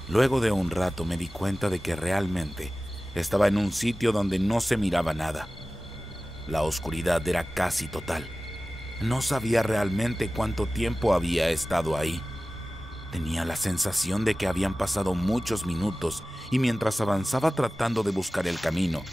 Luego de un rato me di cuenta de que realmente estaba en un sitio donde no se miraba nada. La oscuridad era casi total. No sabía realmente cuánto tiempo había estado ahí. Tenía la sensación de que habían pasado muchos minutos y mientras avanzaba tratando de buscar el camino,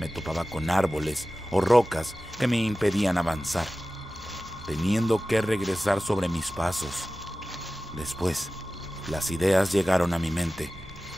me topaba con árboles o rocas que me impedían avanzar, teniendo que regresar sobre mis pasos. Después, las ideas llegaron a mi mente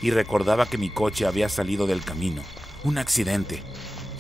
y recordaba que mi coche había salido del camino. Un accidente.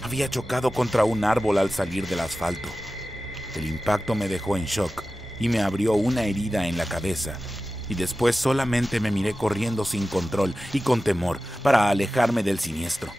Había chocado contra un árbol al salir del asfalto. El impacto me dejó en shock y me abrió una herida en la cabeza. Y después solamente me miré corriendo sin control y con temor para alejarme del siniestro,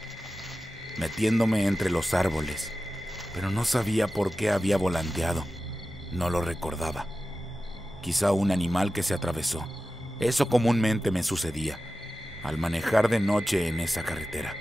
metiéndome entre los árboles. Pero no sabía por qué había volanteado. No lo recordaba. Quizá un animal que se atravesó eso comúnmente me sucedía al manejar de noche en esa carretera.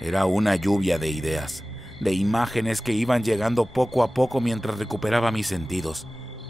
Era una lluvia de ideas, de imágenes que iban llegando poco a poco mientras recuperaba mis sentidos,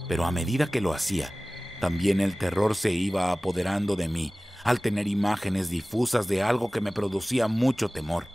pero a medida que lo hacía, también el terror se iba apoderando de mí al tener imágenes difusas de algo que me producía mucho temor.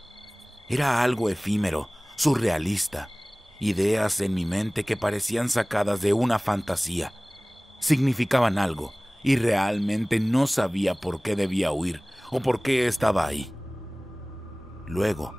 Era algo efímero, surrealista, ideas en mi mente que parecían sacadas de una fantasía. Significaban algo, y realmente no sabía por qué debía huir o por qué estaba ahí. Luego,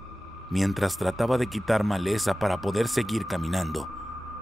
mientras trataba de quitar maleza para poder seguir caminando,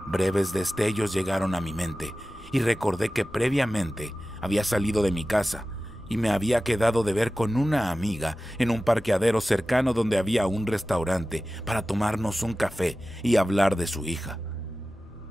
breves destellos llegaron a mi mente y recordé que previamente había salido de mi casa y me había quedado de ver con una amiga en un parqueadero cercano donde había un restaurante para tomarnos un café y hablar de su hija.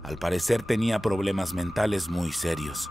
Al parecer tenía problemas mentales muy serios.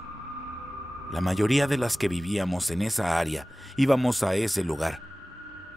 La mayoría de las que vivíamos en esa área íbamos a ese lugar.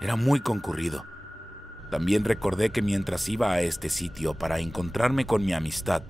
Era muy concurrido. También recordé que mientras iba a este sitio para encontrarme con mi amistad,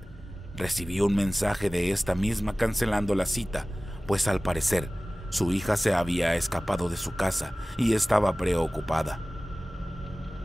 recibí un mensaje de esta misma cancelando la cita, pues al parecer su hija se había escapado de su casa y estaba preocupada.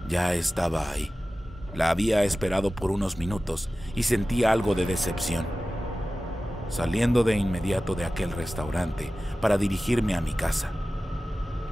Ya estaba ahí. La había esperado por unos minutos y sentía algo de decepción saliendo de inmediato de aquel restaurante para dirigirme a mi casa,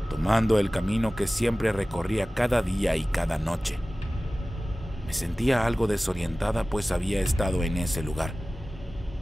tomando el camino que siempre recorría cada día y cada noche. Me sentía algo desorientada pues había estado en ese lugar,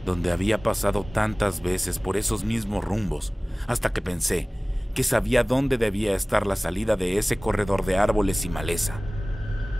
donde había pasado tantas veces por esos mismos rumbos, hasta que pensé que sabía dónde debía estar la salida de ese corredor de árboles y maleza.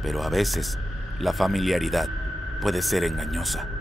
Pero a veces, la familiaridad puede ser engañosa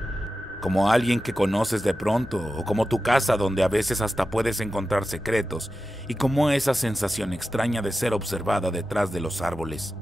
como alguien que conoces de pronto, o como tu casa donde a veces hasta puedes encontrar secretos, y como esa sensación extraña de ser observada detrás de los árboles.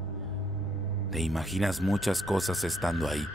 Te imaginas muchas cosas estando ahí,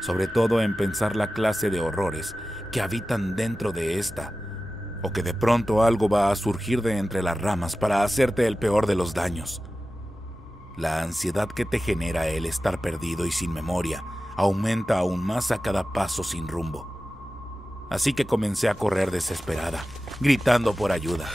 sobre todo en pensar la clase de horrores que habitan dentro de esta, o que de pronto algo va a surgir de entre las ramas para hacerte el peor de los daños. La ansiedad que te genera el estar perdido y sin memoria, aumenta aún más a cada paso sin rumbo. Así que comencé a correr desesperada, gritando por ayuda.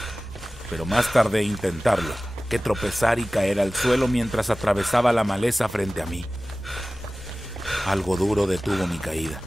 Pero más tardé intentarlo que tropezar y caer al suelo mientras atravesaba la maleza frente a mí. Algo duro detuvo mi caída.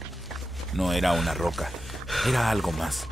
No era una roca, era algo más.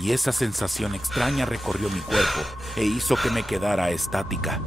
y esa sensación extraña recorrió mi cuerpo e hizo que me quedara estática,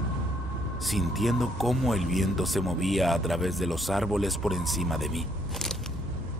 sintiendo cómo el viento se movía a través de los árboles por encima de mí.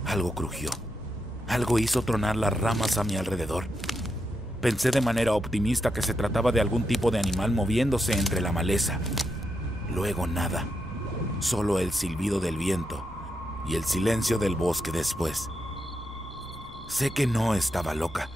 Algo crujió, algo hizo tronar las ramas a mi alrededor. Pensé de manera optimista que se trataba de algún tipo de animal moviéndose entre la maleza. Luego nada, solo el silbido del viento y el silencio del bosque después. Sé que no estaba loca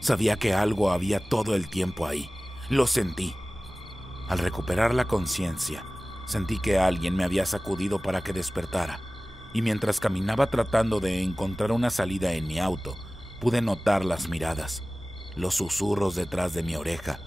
Sabía que algo había todo el tiempo ahí. Lo sentí. Al recuperar la conciencia, sentí que alguien me había sacudido para que despertara, y mientras caminaba tratando de encontrar una salida en mi auto, pude notar las miradas, los susurros detrás de mi oreja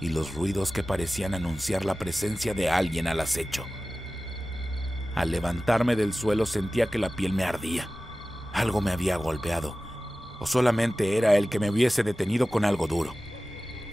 y los ruidos que parecían anunciar la presencia de alguien al acecho. Al levantarme del suelo sentía que la piel me ardía. Algo me había golpeado o solamente era el que me hubiese detenido con algo duro.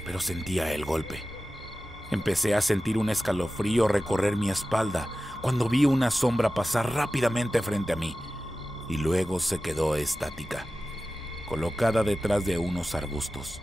Pero sentía el golpe. Empecé a sentir un escalofrío recorrer mi espalda cuando vi una sombra pasar rápidamente frente a mí y luego se quedó estática, colocada detrás de unos arbustos.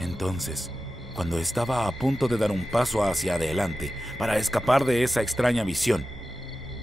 Entonces, cuando estaba a punto de dar un paso hacia adelante para escapar de esa extraña visión,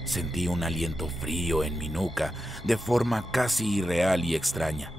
Sentí un aliento frío en mi nuca de forma casi irreal y extraña,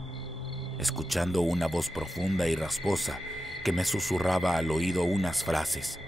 escuchando una voz profunda y rasposa que me susurraba al oído unas frases.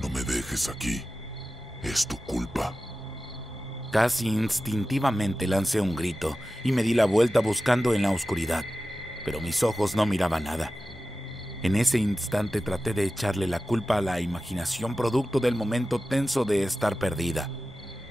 No me dejes aquí, es tu culpa. Casi instintivamente lancé un grito y me di la vuelta buscando en la oscuridad, pero mis ojos no miraban nada. En ese instante traté de echarle la culpa a la imaginación producto del momento tenso de estar perdida,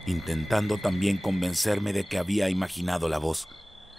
intentando también convencerme de que había imaginado la voz,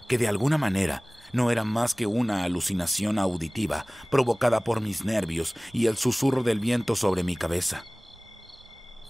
que de alguna manera no era más que una alucinación auditiva provocada por mis nervios y el susurro del viento sobre mi cabeza.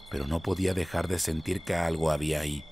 Pero no podía dejar de sentir que algo había ahí.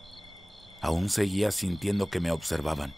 Aún seguía sintiendo que me observaban,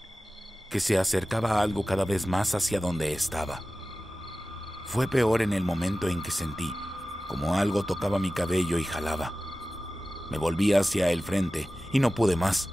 que se acercaba algo cada vez más hacia donde estaba. Fue peor en el momento en que sentí como algo tocaba mi cabello y jalaba. Me volví hacia el frente y no pude más.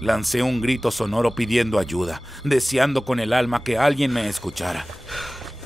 Lancé un grito sonoro pidiendo ayuda, deseando con el alma que alguien me escuchara.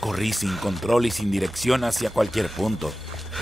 Corrí sin control y sin dirección hacia cualquier punto.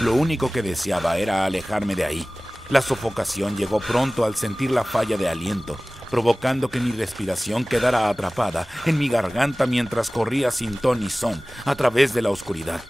Lo único que deseaba era alejarme de ahí. La sofocación llegó pronto al sentir la falla de aliento, provocando que mi respiración quedara atrapada en mi garganta mientras corría sin ton ni son a través de la oscuridad.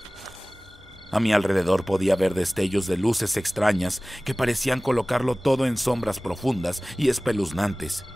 A mi alrededor podía ver destellos de luces extrañas que parecían colocarlo todo en sombras profundas y espeluznantes.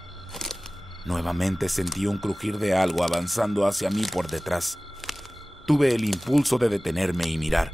Nuevamente sentí un crujir de algo avanzando hacia mí por detrás. Tuve el impulso de detenerme y mirar,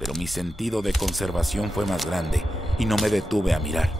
pero mi sentido de conservación fue más grande y no me detuve a mirar.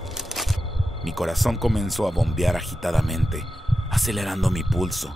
Mi corazón comenzó a bombear agitadamente, acelerando mi pulso.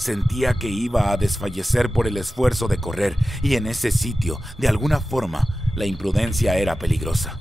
Sentía que iba a desfallecer por el esfuerzo de correr y en ese sitio, de alguna forma, la imprudencia era peligrosa.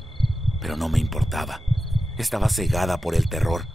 Pero no me importaba. Estaba cegada por el terror,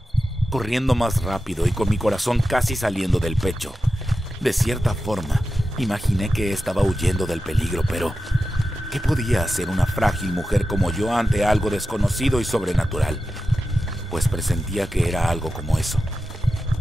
corriendo más rápido y con mi corazón casi saliendo del pecho. De cierta forma, imaginé que estaba huyendo del peligro, pero ¿qué podía hacer una frágil mujer como yo ante algo desconocido y sobrenatural? pues presentía que era algo como eso.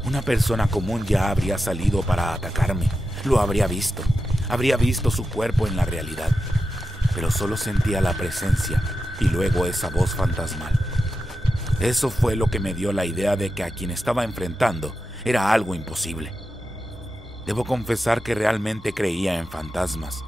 Una persona común ya habría salido para atacarme, lo habría visto, habría visto su cuerpo en la realidad, pero solo sentía la presencia y luego esa voz fantasmal. Eso fue lo que me dio la idea de que a quien estaba enfrentando era algo imposible. Debo confesar que realmente creía en fantasmas,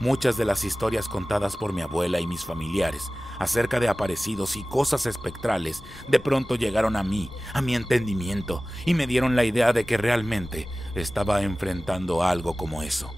Muchas de las historias contadas por mi abuela y mis familiares acerca de aparecidos y cosas espectrales de pronto llegaron a mí, a mi entendimiento, y me dieron la idea de que realmente estaba enfrentando algo como eso.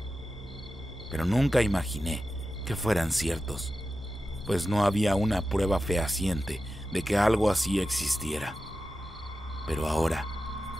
Pero nunca imaginé que fueran ciertos, pues no había una prueba fehaciente de que algo así existiera. Pero ahora,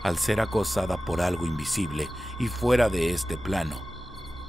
al ser acosada por algo invisible y fuera de este plano,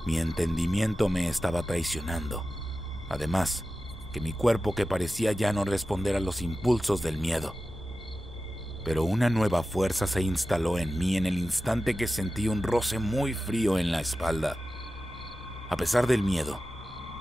mi entendimiento me estaba traicionando. Además, que mi cuerpo que parecía ya no responder a los impulsos del miedo. Pero una nueva fuerza se instaló en mí en el instante que sentí un roce muy frío en la espalda. A pesar del miedo,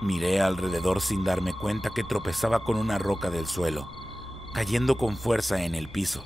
miré alrededor sin darme cuenta que tropezaba con una roca del suelo, cayendo con fuerza en el piso,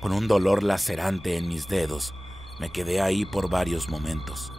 con un dolor lacerante en mis dedos Me quedé ahí por varios momentos,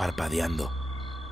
parpadeando,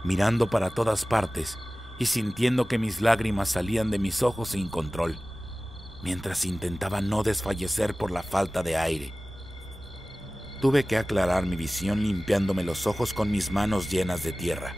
mirando para todas partes y sintiendo que mis lágrimas salían de mis ojos sin control, mientras intentaba no desfallecer por la falta de aire. Tuve que aclarar mi visión limpiándome los ojos con mis manos llenas de tierra.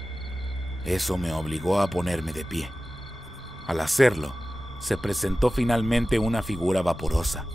Eso me obligó a ponerme de pie. Al hacerlo, se presentó finalmente una figura vaporosa.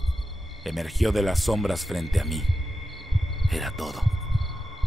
Emergió de las sombras frente a mí. Era todo.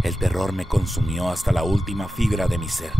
El terror me consumió hasta la última fibra de mi ser.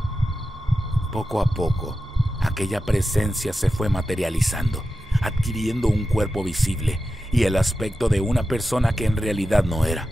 Poco a poco, aquella presencia se fue materializando, adquiriendo un cuerpo visible y el aspecto de una persona que en realidad no era.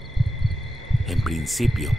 En principio,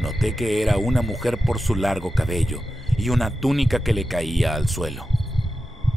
noté que era una mujer por su largo cabello y una túnica que le caía al suelo.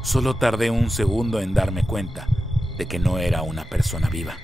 Solo tardé un segundo en darme cuenta de que no era una persona viva.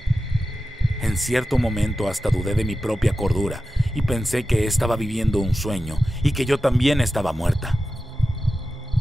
En cierto momento hasta dudé de mi propia cordura y pensé que estaba viviendo un sueño y que yo también estaba muerta.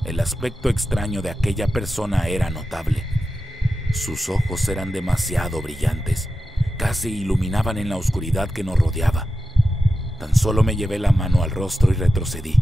El aspecto extraño de aquella persona era notable. Sus ojos eran demasiado brillantes, casi iluminaban en la oscuridad que nos rodeaba. Tan solo me llevé la mano al rostro y retrocedí,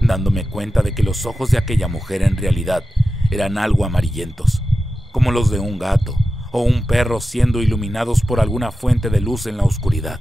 dándome cuenta de que los ojos de aquella mujer en realidad eran algo amarillentos, como los de un gato o un perro siendo iluminados por alguna fuente de luz en la oscuridad.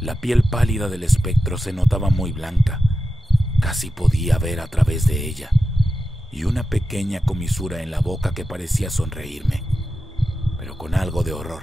La piel pálida del espectro se notaba muy blanca, Casi podía ver a través de ella y una pequeña comisura en la boca que parecía sonreírme, pero con algo de horror.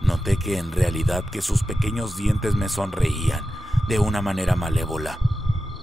Noté que en realidad que sus pequeños dientes me sonreían de una manera malévola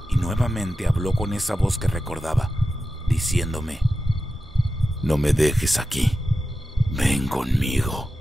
y nuevamente habló con esa voz que recordaba, diciéndome, No me dejes aquí, ven conmigo.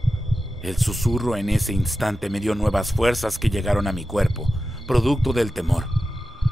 El susurro en ese instante me dio nuevas fuerzas que llegaron a mi cuerpo, producto del temor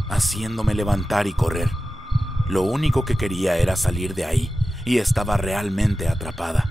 haciéndome levantar y correr. Lo único que quería era salir de ahí, y estaba realmente atrapada.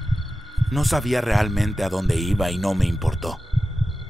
No sabía realmente a dónde iba y no me importó.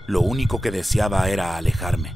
Lo único que deseaba era alejarme.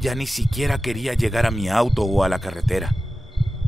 Ya ni siquiera quería llegar a mi auto o a la carretera.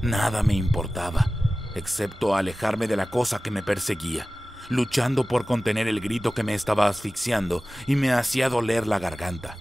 Nada me importaba, excepto alejarme de la cosa que me perseguía, luchando por contener el grito que me estaba asfixiando y me hacía doler la garganta.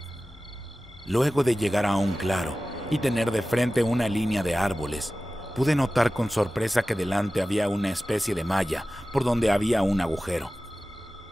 Luego de llegar a un claro, y tener de frente una línea de árboles, pude notar con sorpresa que delante había una especie de malla por donde había un agujero.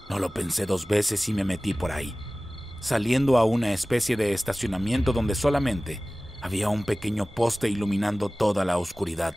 No lo pensé dos veces y me metí por ahí, saliendo a una especie de estacionamiento donde solamente había un pequeño poste iluminando toda la oscuridad.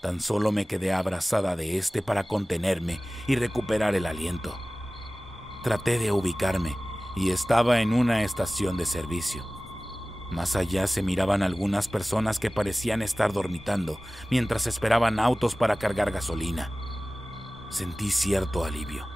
Tan solo me quedé abrazada de este para contenerme y recuperar el aliento. Traté de ubicarme y estaba en una estación de servicio. Más allá se miraban algunas personas que parecían estar dormitando mientras esperaban autos para cargar gasolina. Sentí cierto alivio,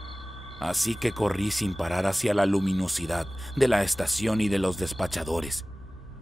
así que corrí sin parar hacia la luminosidad de la estación y de los despachadores,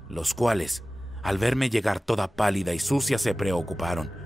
los cuales, al verme llegar toda pálida y sucia, se preocuparon,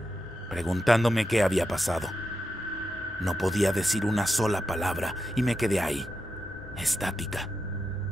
preguntándome qué había pasado. No podía decir una sola palabra y me quedé ahí, estática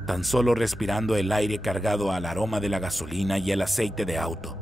tan solo respirando el aire cargado al aroma de la gasolina y el aceite de auto.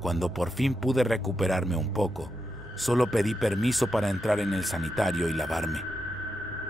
Cuando por fin pude recuperarme un poco, solo pedí permiso para entrar en el sanitario y lavarme.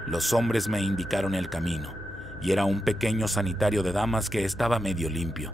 Los hombres me indicaron el camino, y era un pequeño sanitario de damas que estaba medio limpio,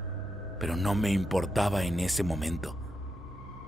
pero no me importaba en ese momento.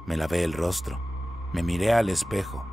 Me lavé el rostro, me miré al espejo.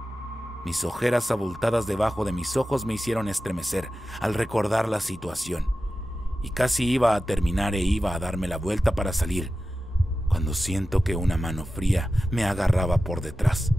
Mis ojeras abultadas debajo de mis ojos me hicieron estremecer al recordar la situación, y casi iba a terminar e iba a darme la vuelta para salir, cuando siento que una mano fría me agarraba por detrás.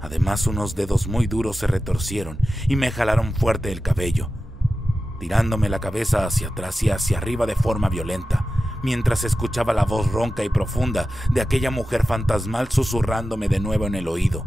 Además unos dedos muy duros se retorcieron y me jalaron fuerte el cabello, tirándome la cabeza hacia atrás y hacia arriba de forma violenta, mientras escuchaba la voz ronca y profunda de aquella mujer fantasmal susurrándome de nuevo en el oído.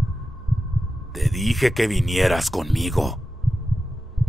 Te dije que vinieras conmigo.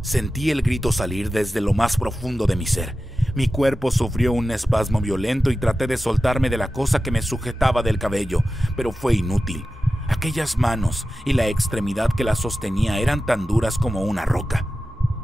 Sentí el grito salir desde lo más profundo de mi ser. Mi cuerpo sufrió un espasmo violento y traté de soltarme de la cosa que me sujetaba del cabello, pero fue inútil. Aquellas manos y la extremidad que la sostenía eran tan duras como una roca.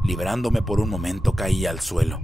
Liberándome por un momento caí al suelo.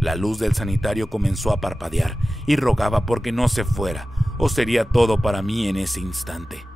La luz del sanitario comenzó a parpadear y rogaba porque no se fuera, o sería todo para mí en ese instante.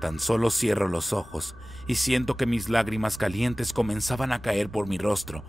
Tan solo cierro los ojos y siento que mis lágrimas calientes comenzaban a caer por mi rostro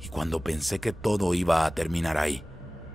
Y cuando pensé que todo iba a terminar ahí,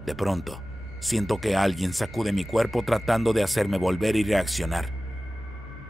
de pronto siento que alguien sacude mi cuerpo tratando de hacerme volver y reaccionar.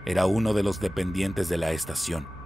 Era uno de los dependientes de la estación.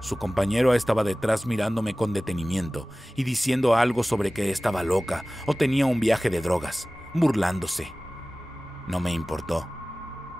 Su compañero estaba detrás mirándome con detenimiento y diciendo algo sobre que estaba loca o tenía un viaje de drogas, burlándose. No me importó.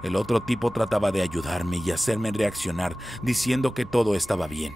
El otro tipo trataba de ayudarme y hacerme reaccionar diciendo que todo estaba bien,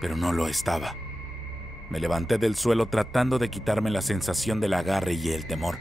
pero no lo estaba. Me levanté del suelo tratando de quitarme la sensación del agarre y el temor.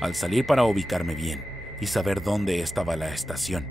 Al salir para ubicarme bien y saber dónde estaba la estación,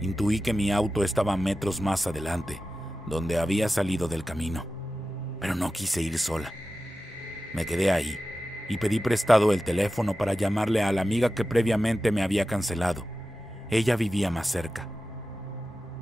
intuí que mi auto estaba metros más adelante, donde había salido del camino, pero no quise ir sola. Me quedé ahí y pedí prestado el teléfono para llamarle a la amiga que previamente me había cancelado. Ella vivía más cerca.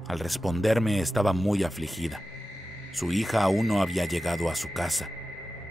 Al responderme estaba muy afligida. Su hija aún no había llegado a su casa.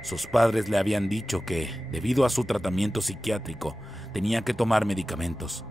Sus padres le habían dicho que, debido a su tratamiento psiquiátrico, tenía que tomar medicamentos.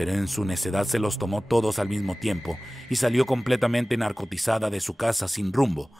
Pero en su necedad se los tomó todos al mismo tiempo y salió completamente narcotizada de su casa sin rumbo.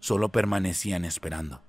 Solo permanecían esperando.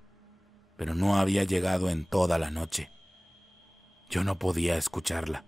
Pero no había llegado en toda la noche. Yo no podía escucharla.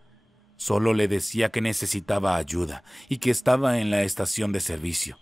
Solo le decía que necesitaba ayuda y que estaba en la estación de servicio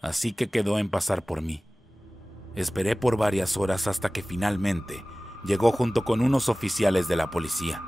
así que quedó en pasar por mí. Esperé por varias horas hasta que finalmente llegó junto con unos oficiales de la policía.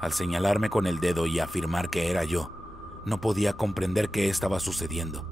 Al señalarme con el dedo y afirmar que era yo, no podía comprender qué estaba sucediendo.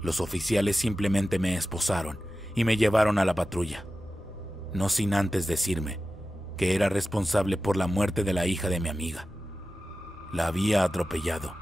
Los oficiales simplemente me esposaron y me llevaron a la patrulla, no sin antes decirme que era responsable por la muerte de la hija de mi amiga. La había atropellado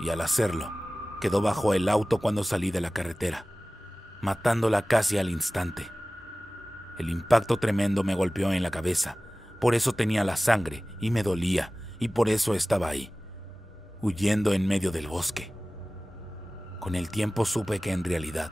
y al hacerlo, quedó bajo el auto cuando salí de la carretera, matándola casi al instante. El impacto tremendo me golpeó en la cabeza, por eso tenía la sangre y me dolía, y por eso estaba ahí, huyendo en medio del bosque. Con el tiempo supe que en realidad,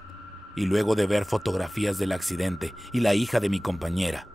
y luego de ver fotografías del accidente y la hija de mi compañera,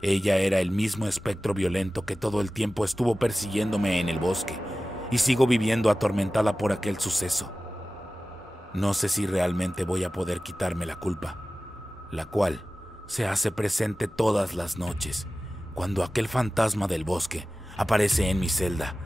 ella era el mismo espectro violento que todo el tiempo estuvo persiguiéndome en el bosque, y sigo viviendo atormentada por aquel suceso. No sé si realmente voy a poder quitarme la culpa, la cual se hace presente todas las noches, cuando aquel fantasma del bosque aparece en mi celda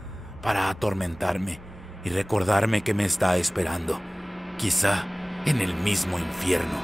para atormentarme y recordarme que me está esperando, quizá en el mismo infierno.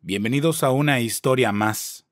Bienvenidos a una historia más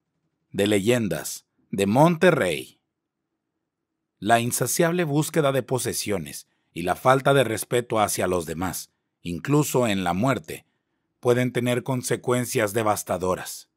de leyendas de Monterrey. La insaciable búsqueda de posesiones y la falta de respeto hacia los demás, incluso en la muerte, pueden tener consecuencias devastadoras.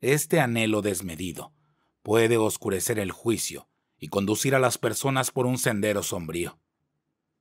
Este anhelo desmedido puede oscurecer el juicio y conducir a las personas por un sendero sombrío.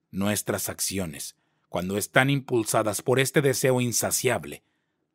Nuestras acciones, cuando están impulsadas por este deseo insaciable,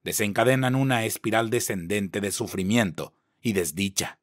desencadenan una espiral descendente de sufrimiento y desdicha,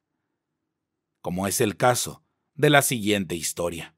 como es el caso de la siguiente historia.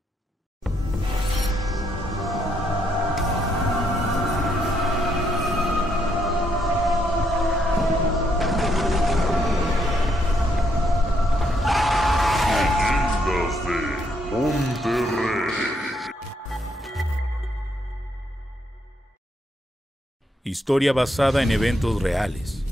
Historia basada en eventos reales.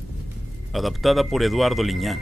Adaptada por Eduardo Liñán,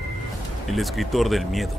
el escritor del miedo.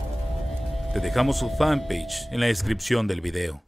Te dejamos su fanpage en la descripción del video.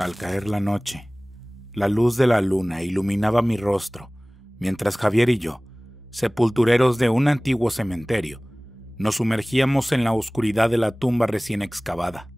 Al caer la noche, la luz de la luna iluminaba mi rostro, mientras Javier y yo, sepultureros de un antiguo cementerio, nos sumergíamos en la oscuridad de la tumba recién excavada.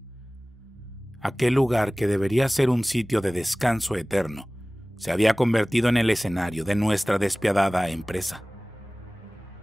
Aquel lugar que debería ser un sitio de descanso eterno se había convertido en el escenario de nuestra despiadada empresa.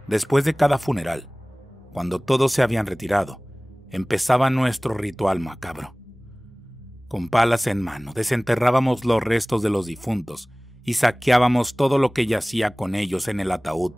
Después de cada funeral, cuando todos se habían retirado, empezaba nuestro ritual macabro. Con palas en mano, desenterrábamos los restos de los difuntos y saqueábamos todo lo que yacía con ellos en el ataúd.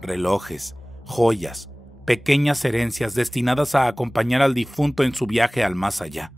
Relojes, joyas, pequeñas herencias destinadas a acompañar al difunto en su viaje al más allá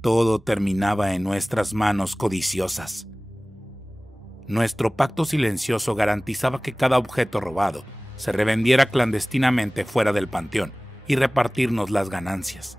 todo terminaba en nuestras manos codiciosas. Nuestro pacto silencioso garantizaba que cada objeto robado se revendiera clandestinamente fuera del panteón y repartirnos las ganancias.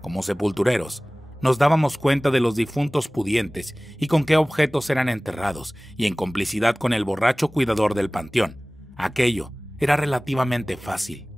Como sepultureros, nos dábamos cuenta de los difuntos pudientes y con qué objetos eran enterrados, y en complicidad con el borracho cuidador del panteón. Aquello era relativamente fácil.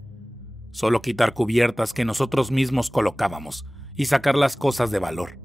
Solo quitar cubiertas que nosotros mismos colocábamos y sacar las cosas de valor.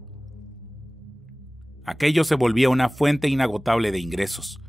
Aquello se volvía una fuente inagotable de ingresos,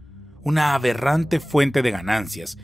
una aberrante fuente de ganancias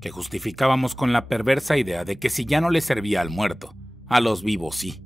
que justificábamos con la perversa idea de que si ya no le servía al muerto, a los vivos sí.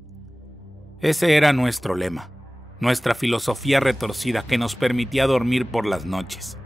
Ese era nuestro lema, nuestra filosofía retorcida que nos permitía dormir por las noches,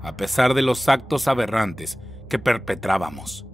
a pesar de los actos aberrantes que perpetrábamos.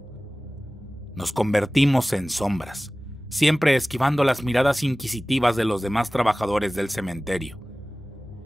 Nos convertimos en sombras, siempre esquivando las miradas inquisitivas de los demás trabajadores del cementerio.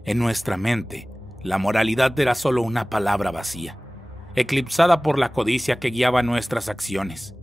En nuestra mente, la moralidad era solo una palabra vacía, eclipsada por la codicia que guiaba nuestras acciones.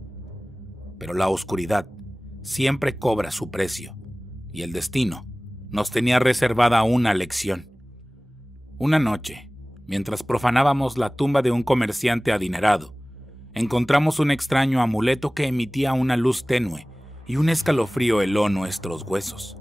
Pero la oscuridad siempre cobra su precio y el destino nos tenía reservada una lección. Una noche, mientras profanábamos la tumba de un comerciante adinerado, encontramos un extraño amuleto que emitía una luz tenue y un escalofrío heló nuestros huesos.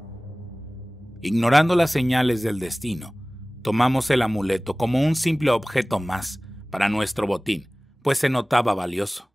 Ignorando las señales del destino, tomamos el amuleto como un simple objeto más para nuestro botín, pues se notaba valioso.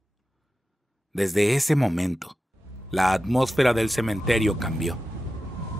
Desde ese momento, la atmósfera del cementerio cambió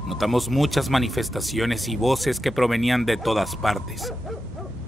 notamos muchas manifestaciones y voces que provenían de todas partes.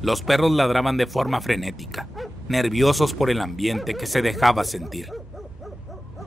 Los perros ladraban de forma frenética, nerviosos por el ambiente que se dejaba sentir.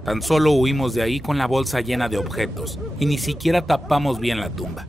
Tan solo huimos de ahí con la bolsa llena de objetos y ni siquiera tapamos bien la tumba,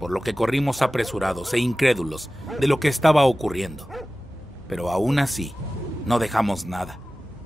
por lo que corrimos apresurados e incrédulos de lo que estaba ocurriendo. Pero aún así, no dejamos nada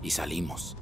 y salimos.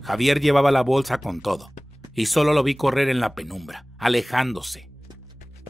Javier llevaba la bolsa con todo, y solo lo vi correr en la penumbra, alejándose.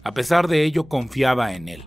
A pesar de ello confiaba en él.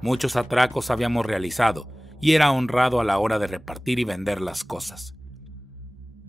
Muchos atracos habíamos realizado y era honrado a la hora de repartir y vender las cosas.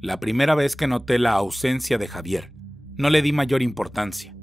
La primera vez que noté la ausencia de Javier, no le di mayor importancia.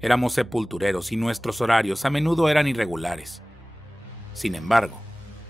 Éramos sepultureros y nuestros horarios a menudo eran irregulares. Sin embargo,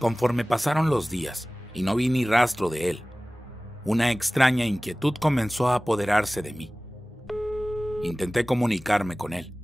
conforme pasaron los días y no vi ni rastro de él, una extraña inquietud comenzó a apoderarse de mí. Intenté comunicarme con él,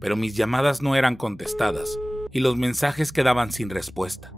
pero mis llamadas no eran contestadas y los mensajes quedaban sin respuesta.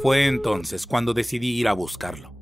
Fue entonces cuando decidí ir a buscarlo.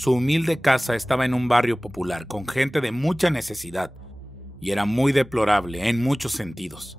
Su humilde casa estaba en un barrio popular con gente de mucha necesidad y era muy deplorable en muchos sentidos.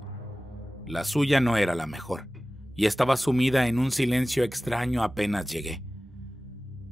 La suya no era la mejor y estaba sumida en un silencio extraño apenas llegué.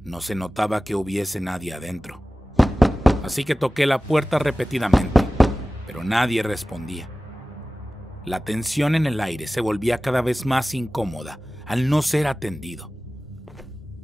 No se notaba que hubiese nadie adentro así que toqué la puerta repetidamente, pero nadie respondía. La tensión en el aire se volvía cada vez más incómoda al no ser atendido.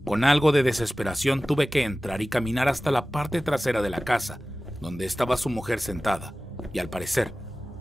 Con algo de desesperación tuve que entrar y caminar hasta la parte trasera de la casa, donde estaba su mujer sentada, y al parecer,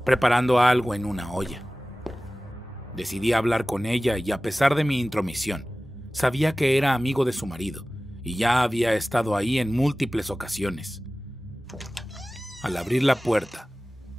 preparando algo en una olla. Decidí hablar con ella y a pesar de mi intromisión, sabía que era amigo de su marido, y ya había estado ahí en múltiples ocasiones. Al abrir la puerta,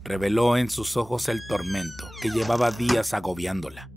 reveló en sus ojos el tormento que llevaba días agobiándola.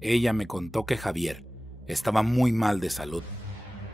Ella me contó que Javier estaba muy mal de salud,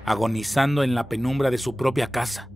agonizando en la penumbra de su propia casa.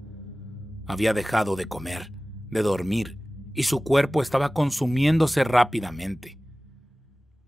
Había dejado de comer, de dormir, y su cuerpo estaba consumiéndose rápidamente.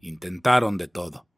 Intentaron de todo,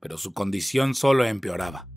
pero su condición solo empeoraba.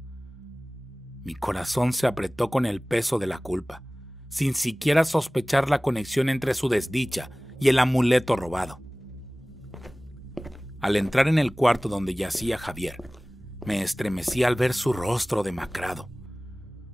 Mi corazón se apretó con el peso de la culpa sin siquiera sospechar la conexión entre su desdicha y el amuleto robado. Al entrar en el cuarto donde yacía Javier, me estremecí al ver su rostro demacrado.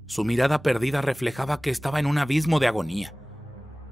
Su mirada perdida reflejaba que estaba en un abismo de agonía,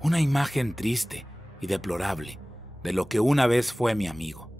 una imagen triste y deplorable de lo que una vez fue mi amigo.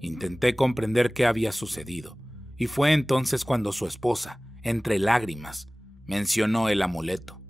Intenté comprender qué había sucedido, y fue entonces cuando su esposa, entre lágrimas, mencionó el amuleto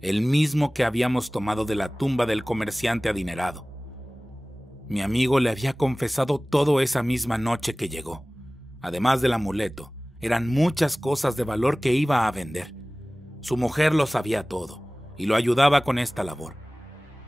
el mismo que habíamos tomado de la tumba del comerciante adinerado. Mi amigo le había confesado todo esa misma noche que llegó. Además del amuleto, eran muchas cosas de valor que iba a vender. Su mujer lo sabía todo y lo ayudaba con esta labor.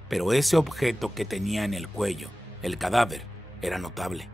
Pero ese objeto que tenía en el cuello, el cadáver, era notable.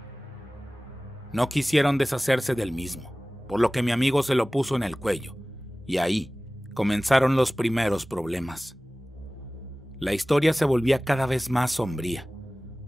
No quisieron deshacerse del mismo, por lo que mi amigo se lo puso en el cuello, y ahí, comenzaron los primeros problemas. La historia se volvía cada vez más sombría.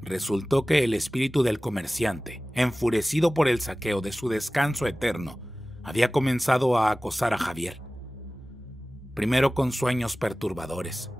Resultó que el espíritu del comerciante, enfurecido por el saqueo de su descanso eterno, había comenzado a acosar a Javier. Primero con sueños perturbadores,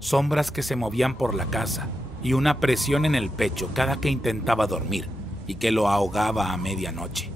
sombras que se movían por la casa y una presión en el pecho cada que intentaba dormir y que lo ahogaba a medianoche.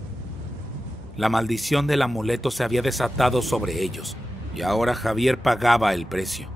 La maldición del amuleto se había desatado sobre ellos y ahora Javier pagaba el precio.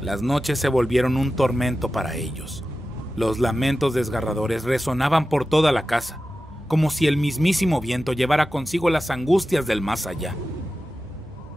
Las noches se volvieron un tormento para ellos. Los lamentos desgarradores resonaban por toda la casa, como si el mismísimo viento llevara consigo las angustias del más allá.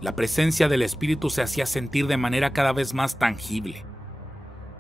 La presencia del espíritu se hacía sentir de manera cada vez más tangible.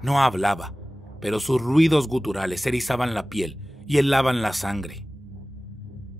No hablaba, pero sus ruidos guturales erizaban la piel y helaban la sangre.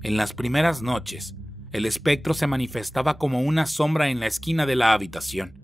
En las primeras noches, el espectro se manifestaba como una sombra en la esquina de la habitación.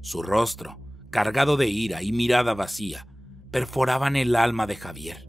Su rostro, cargado de ira y mirada vacía, perforaban el alma de Javier.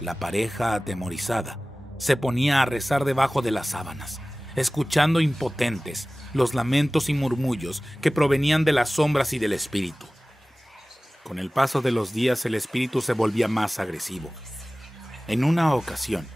La pareja, atemorizada, se ponía a rezar debajo de las sábanas, escuchando impotentes los lamentos y murmullos que provenían de las sombras y del espíritu. Con el paso de los días el espíritu se volvía más agresivo. En una ocasión,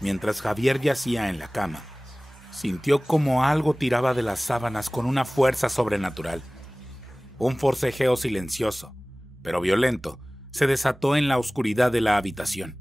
mientras Javier yacía en la cama, sintió como algo tiraba de las sábanas con una fuerza sobrenatural. Un forcejeo silencioso, pero violento, se desató en la oscuridad de la habitación.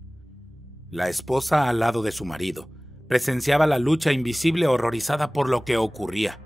La esposa al lado de su marido presenciaba la lucha invisible horrorizada por lo que ocurría.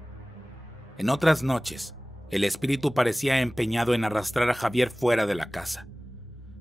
En otras noches, el espíritu parecía empeñado en arrastrar a Javier fuera de la casa.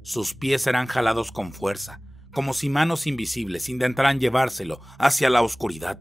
Sus pies eran jalados con fuerza, como si manos invisibles intentaran llevárselo hacia la oscuridad.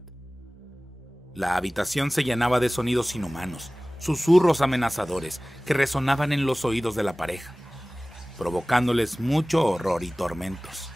La habitación se llenaba de sonidos inhumanos, susurros amenazadores que resonaban en los oídos de la pareja, provocándoles mucho horror y tormentos.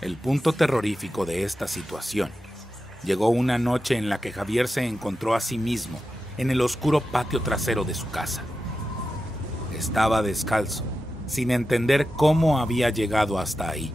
El punto terrorífico de esta situación llegó una noche en la que Javier se encontró a sí mismo en el oscuro patio trasero de su casa. Estaba descalzo, sin entender cómo había llegado hasta ahí.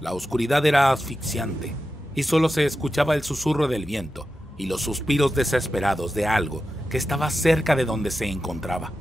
La oscuridad era asfixiante y solo se escuchaba el susurro del viento y los suspiros desesperados de algo que estaba cerca de donde se encontraba.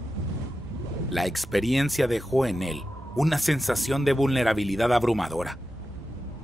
La experiencia dejó en él una sensación de vulnerabilidad abrumadora.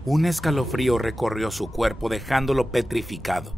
Un escalofrío recorrió su cuerpo dejándolo petrificado,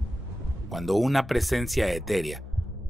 cuando una presencia etérea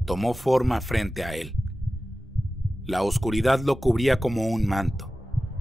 tomó forma frente a él. La oscuridad lo cubría como un manto,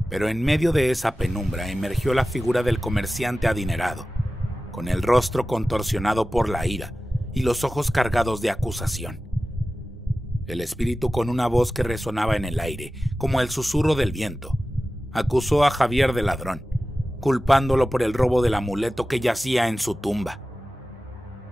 pero en medio de esa penumbra emergió la figura del comerciante adinerado, con el rostro contorsionado por la ira y los ojos cargados de acusación. El espíritu con una voz que resonaba en el aire, como el susurro del viento, acusó a Javier de ladrón, culpándolo por el robo del amuleto que yacía en su tumba.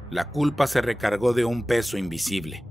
La culpa se recargó de un peso invisible,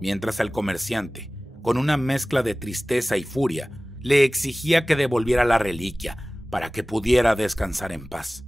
mientras el comerciante, con una mezcla de tristeza y furia, le exigía que devolviera la reliquia para que pudiera descansar en paz.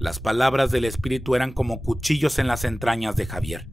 Las palabras del espíritu eran como cuchillos en las entrañas de Javier.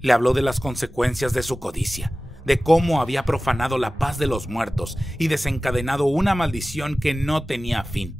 Le habló de las consecuencias de su codicia, de cómo había profanado la paz de los muertos y desencadenado una maldición que no tenía fin.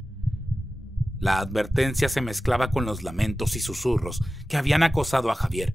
La advertencia se mezclaba con los lamentos y susurros que habían acosado a Javier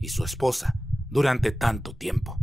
y su esposa durante tanto tiempo.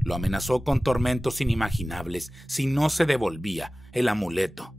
Lo amenazó con tormentos inimaginables si no se devolvía el amuleto.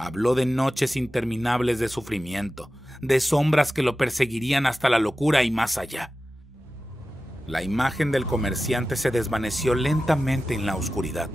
Habló de noches interminables de sufrimiento, de sombras que lo perseguirían hasta la locura y más allá. La imagen del comerciante se desvaneció lentamente en la oscuridad,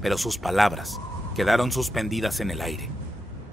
pero sus palabras quedaron suspendidas en el aire,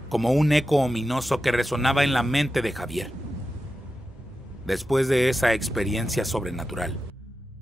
como un eco ominoso que resonaba en la mente de Javier. Después de esa experiencia sobrenatural,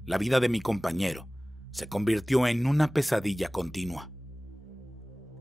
la vida de mi compañero se convirtió en una pesadilla continua.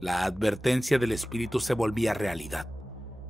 La advertencia del espíritu se volvía realidad,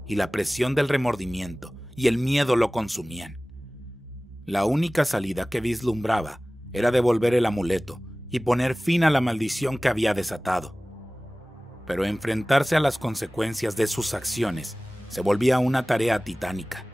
y la presión del remordimiento y el miedo lo consumían. La única salida que vislumbraba era devolver el amuleto y poner fin a la maldición que había desatado. Pero enfrentarse a las consecuencias de sus acciones se volvía una tarea titánica.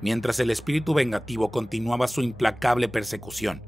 Mientras el espíritu vengativo continuaba su implacable persecución,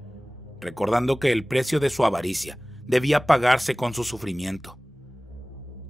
recordando que el precio de su avaricia debía pagarse con su sufrimiento.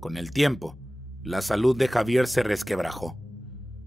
Con el tiempo, la salud de Javier se resquebrajó.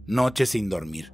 Noches sin dormir,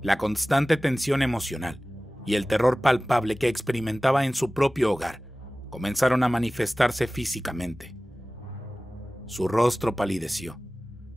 la constante tensión emocional y el terror palpable que experimentaba en su propio hogar comenzaron a manifestarse físicamente. Su rostro palideció,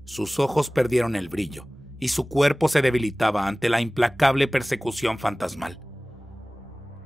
sus ojos perdieron el brillo y su cuerpo se debilitaba ante la implacable persecución fantasmal.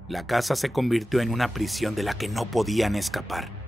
La casa se convirtió en una prisión de la que no podían escapar.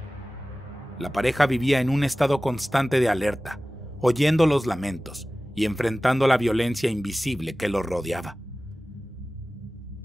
La pareja vivía en un estado constante de alerta, oyendo los lamentos y enfrentando la violencia invisible que los rodeaba.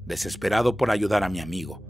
Desesperado por ayudar a mi amigo,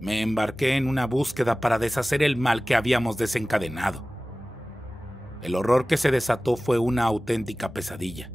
me embarqué en una búsqueda para deshacer el mal que habíamos desencadenado. El horror que se desató fue una auténtica pesadilla.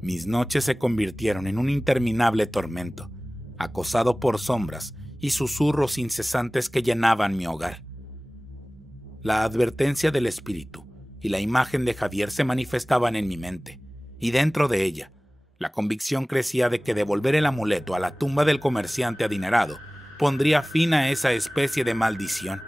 Mis noches se convirtieron en un interminable tormento, acosado por sombras y susurros incesantes que llenaban mi hogar. La advertencia del espíritu y la imagen de Javier se manifestaban en mi mente, y dentro de ella, la convicción crecía de que devolver el amuleto a la tumba del comerciante adinerado pondría fin a esa especie de maldición.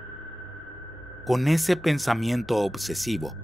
Con ese pensamiento obsesivo,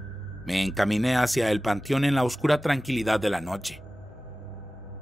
me encaminé hacia el panteón en la oscura tranquilidad de la noche.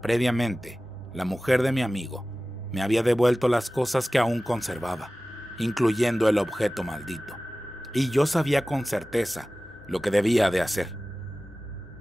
Previamente, la mujer de mi amigo me había devuelto las cosas que aún conservaba, incluyendo el objeto maldito, y yo sabía con certeza lo que debía de hacer.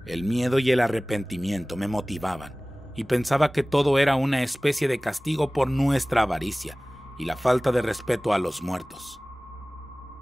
El miedo y el arrepentimiento me motivaban, y pensaba que todo era una especie de castigo por nuestra avaricia y la falta de respeto a los muertos.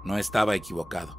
No estaba equivocado,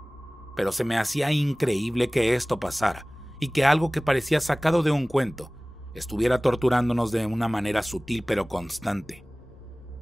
pero se me hacía increíble que esto pasara y que algo que parecía sacado de un cuento estuviera torturándonos de una manera sutil pero constante,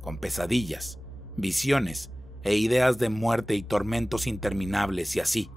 con pesadillas, visiones e ideas de muerte y tormentos interminables y así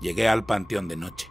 llegué al panteón de noche.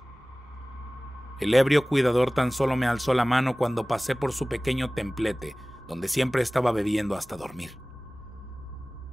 El ebrio cuidador tan solo me alzó la mano cuando pasé por su pequeño templete, donde siempre estaba bebiendo hasta dormir.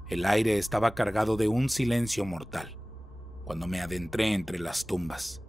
El aire estaba cargado de un silencio mortal cuando me adentré entre las tumbas.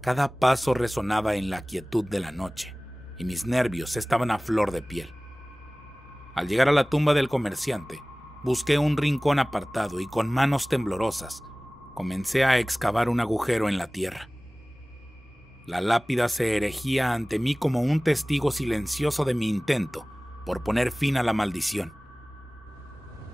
Cada paso resonaba en la quietud de la noche y mis nervios estaban a flor de piel. Al llegar a la tumba del comerciante, busqué un rincón apartado y con manos temblorosas comencé a excavar un agujero en la tierra. La lápida se erigía ante mí como un testigo silencioso de mi intento por poner fin a la maldición.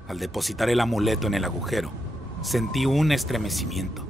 Al depositar el amuleto en el agujero, sentí un estremecimiento.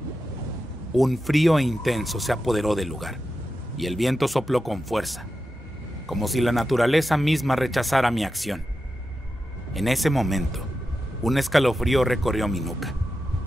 Un frío e intenso se apoderó del lugar, y el viento sopló con fuerza, como si la naturaleza misma rechazara mi acción. En ese momento, un escalofrío recorrió mi nuca,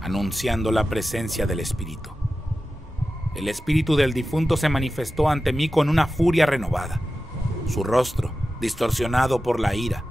anunciando la presencia del espíritu. El espíritu del difunto se manifestó ante mí con una furia renovada. Su rostro, distorsionado por la ira,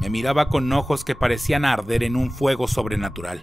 me miraba con ojos que parecían arder en un fuego sobrenatural.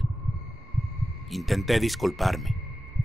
Intenté disculparme,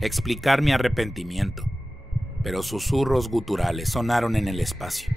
explicar mi arrepentimiento, pero susurros guturales sonaron en el espacio,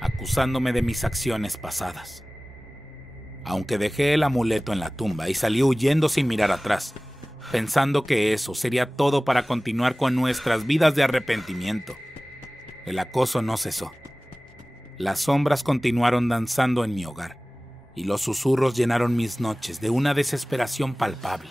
acusándome de mis acciones pasadas. Aunque dejé el amuleto en la tumba y salí huyendo sin mirar atrás, pensando que eso sería todo para continuar con nuestras vidas de arrepentimiento. El acoso no cesó. Las sombras continuaron danzando en mi hogar, y los susurros llenaron mis noches de una desesperación palpable.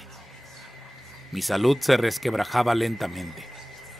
Mi salud se resquebrajaba lentamente,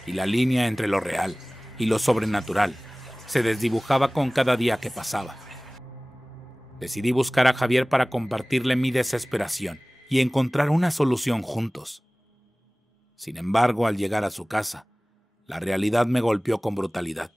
y la línea entre lo real y lo sobrenatural se desdibujaba con cada día que pasaba. Decidí buscar a Javier para compartirle mi desesperación y encontrar una solución juntos. Sin embargo, al llegar a su casa, la realidad me golpeó con brutalidad.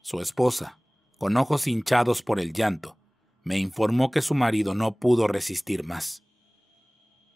Su esposa, con ojos hinchados por el llanto, me informó que su marido no pudo resistir más.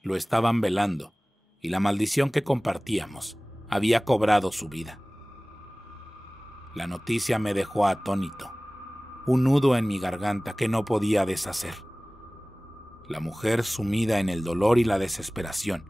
Lo estaban velando, y la maldición que compartíamos había cobrado su vida. La noticia me dejó atónito, un nudo en mi garganta que no podía deshacer. La mujer, sumida en el dolor y la desesperación,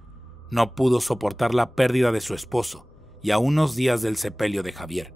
no pudo soportar la pérdida de su esposo y a unos días del sepelio de Javier,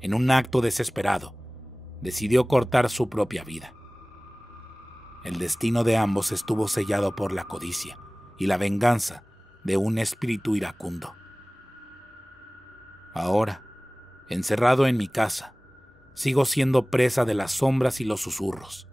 en un acto desesperado, decidió cortar su propia vida. El destino de ambos estuvo sellado por la codicia y la venganza de un espíritu iracundo. Ahora, encerrado en mi casa, sigo siendo presa de las sombras y los susurros.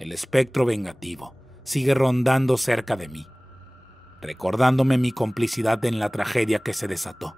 El espectro vengativo sigue rondando cerca de mí, recordándome mi complicidad en la tragedia que se desató.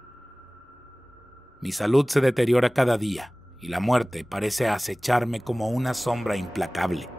Mi salud se deteriora cada día y la muerte parece acecharme como una sombra implacable.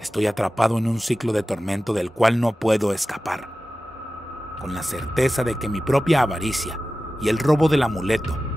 Estoy atrapado en un ciclo de tormento del cual no puedo escapar, con la certeza de que mi propia avaricia y el robo del amuleto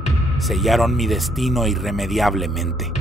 sellaron mi destino irremediablemente.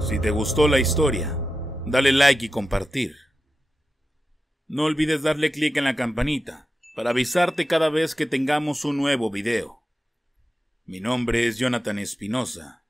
Si te gustó la historia, dale like y compartir. No olvides darle clic en la campanita para avisarte cada vez que tengamos un nuevo video. Mi nombre es Jonathan Espinosa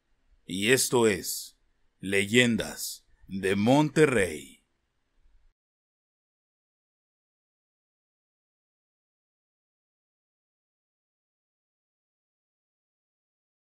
y esto es Leyendas de Monterrey.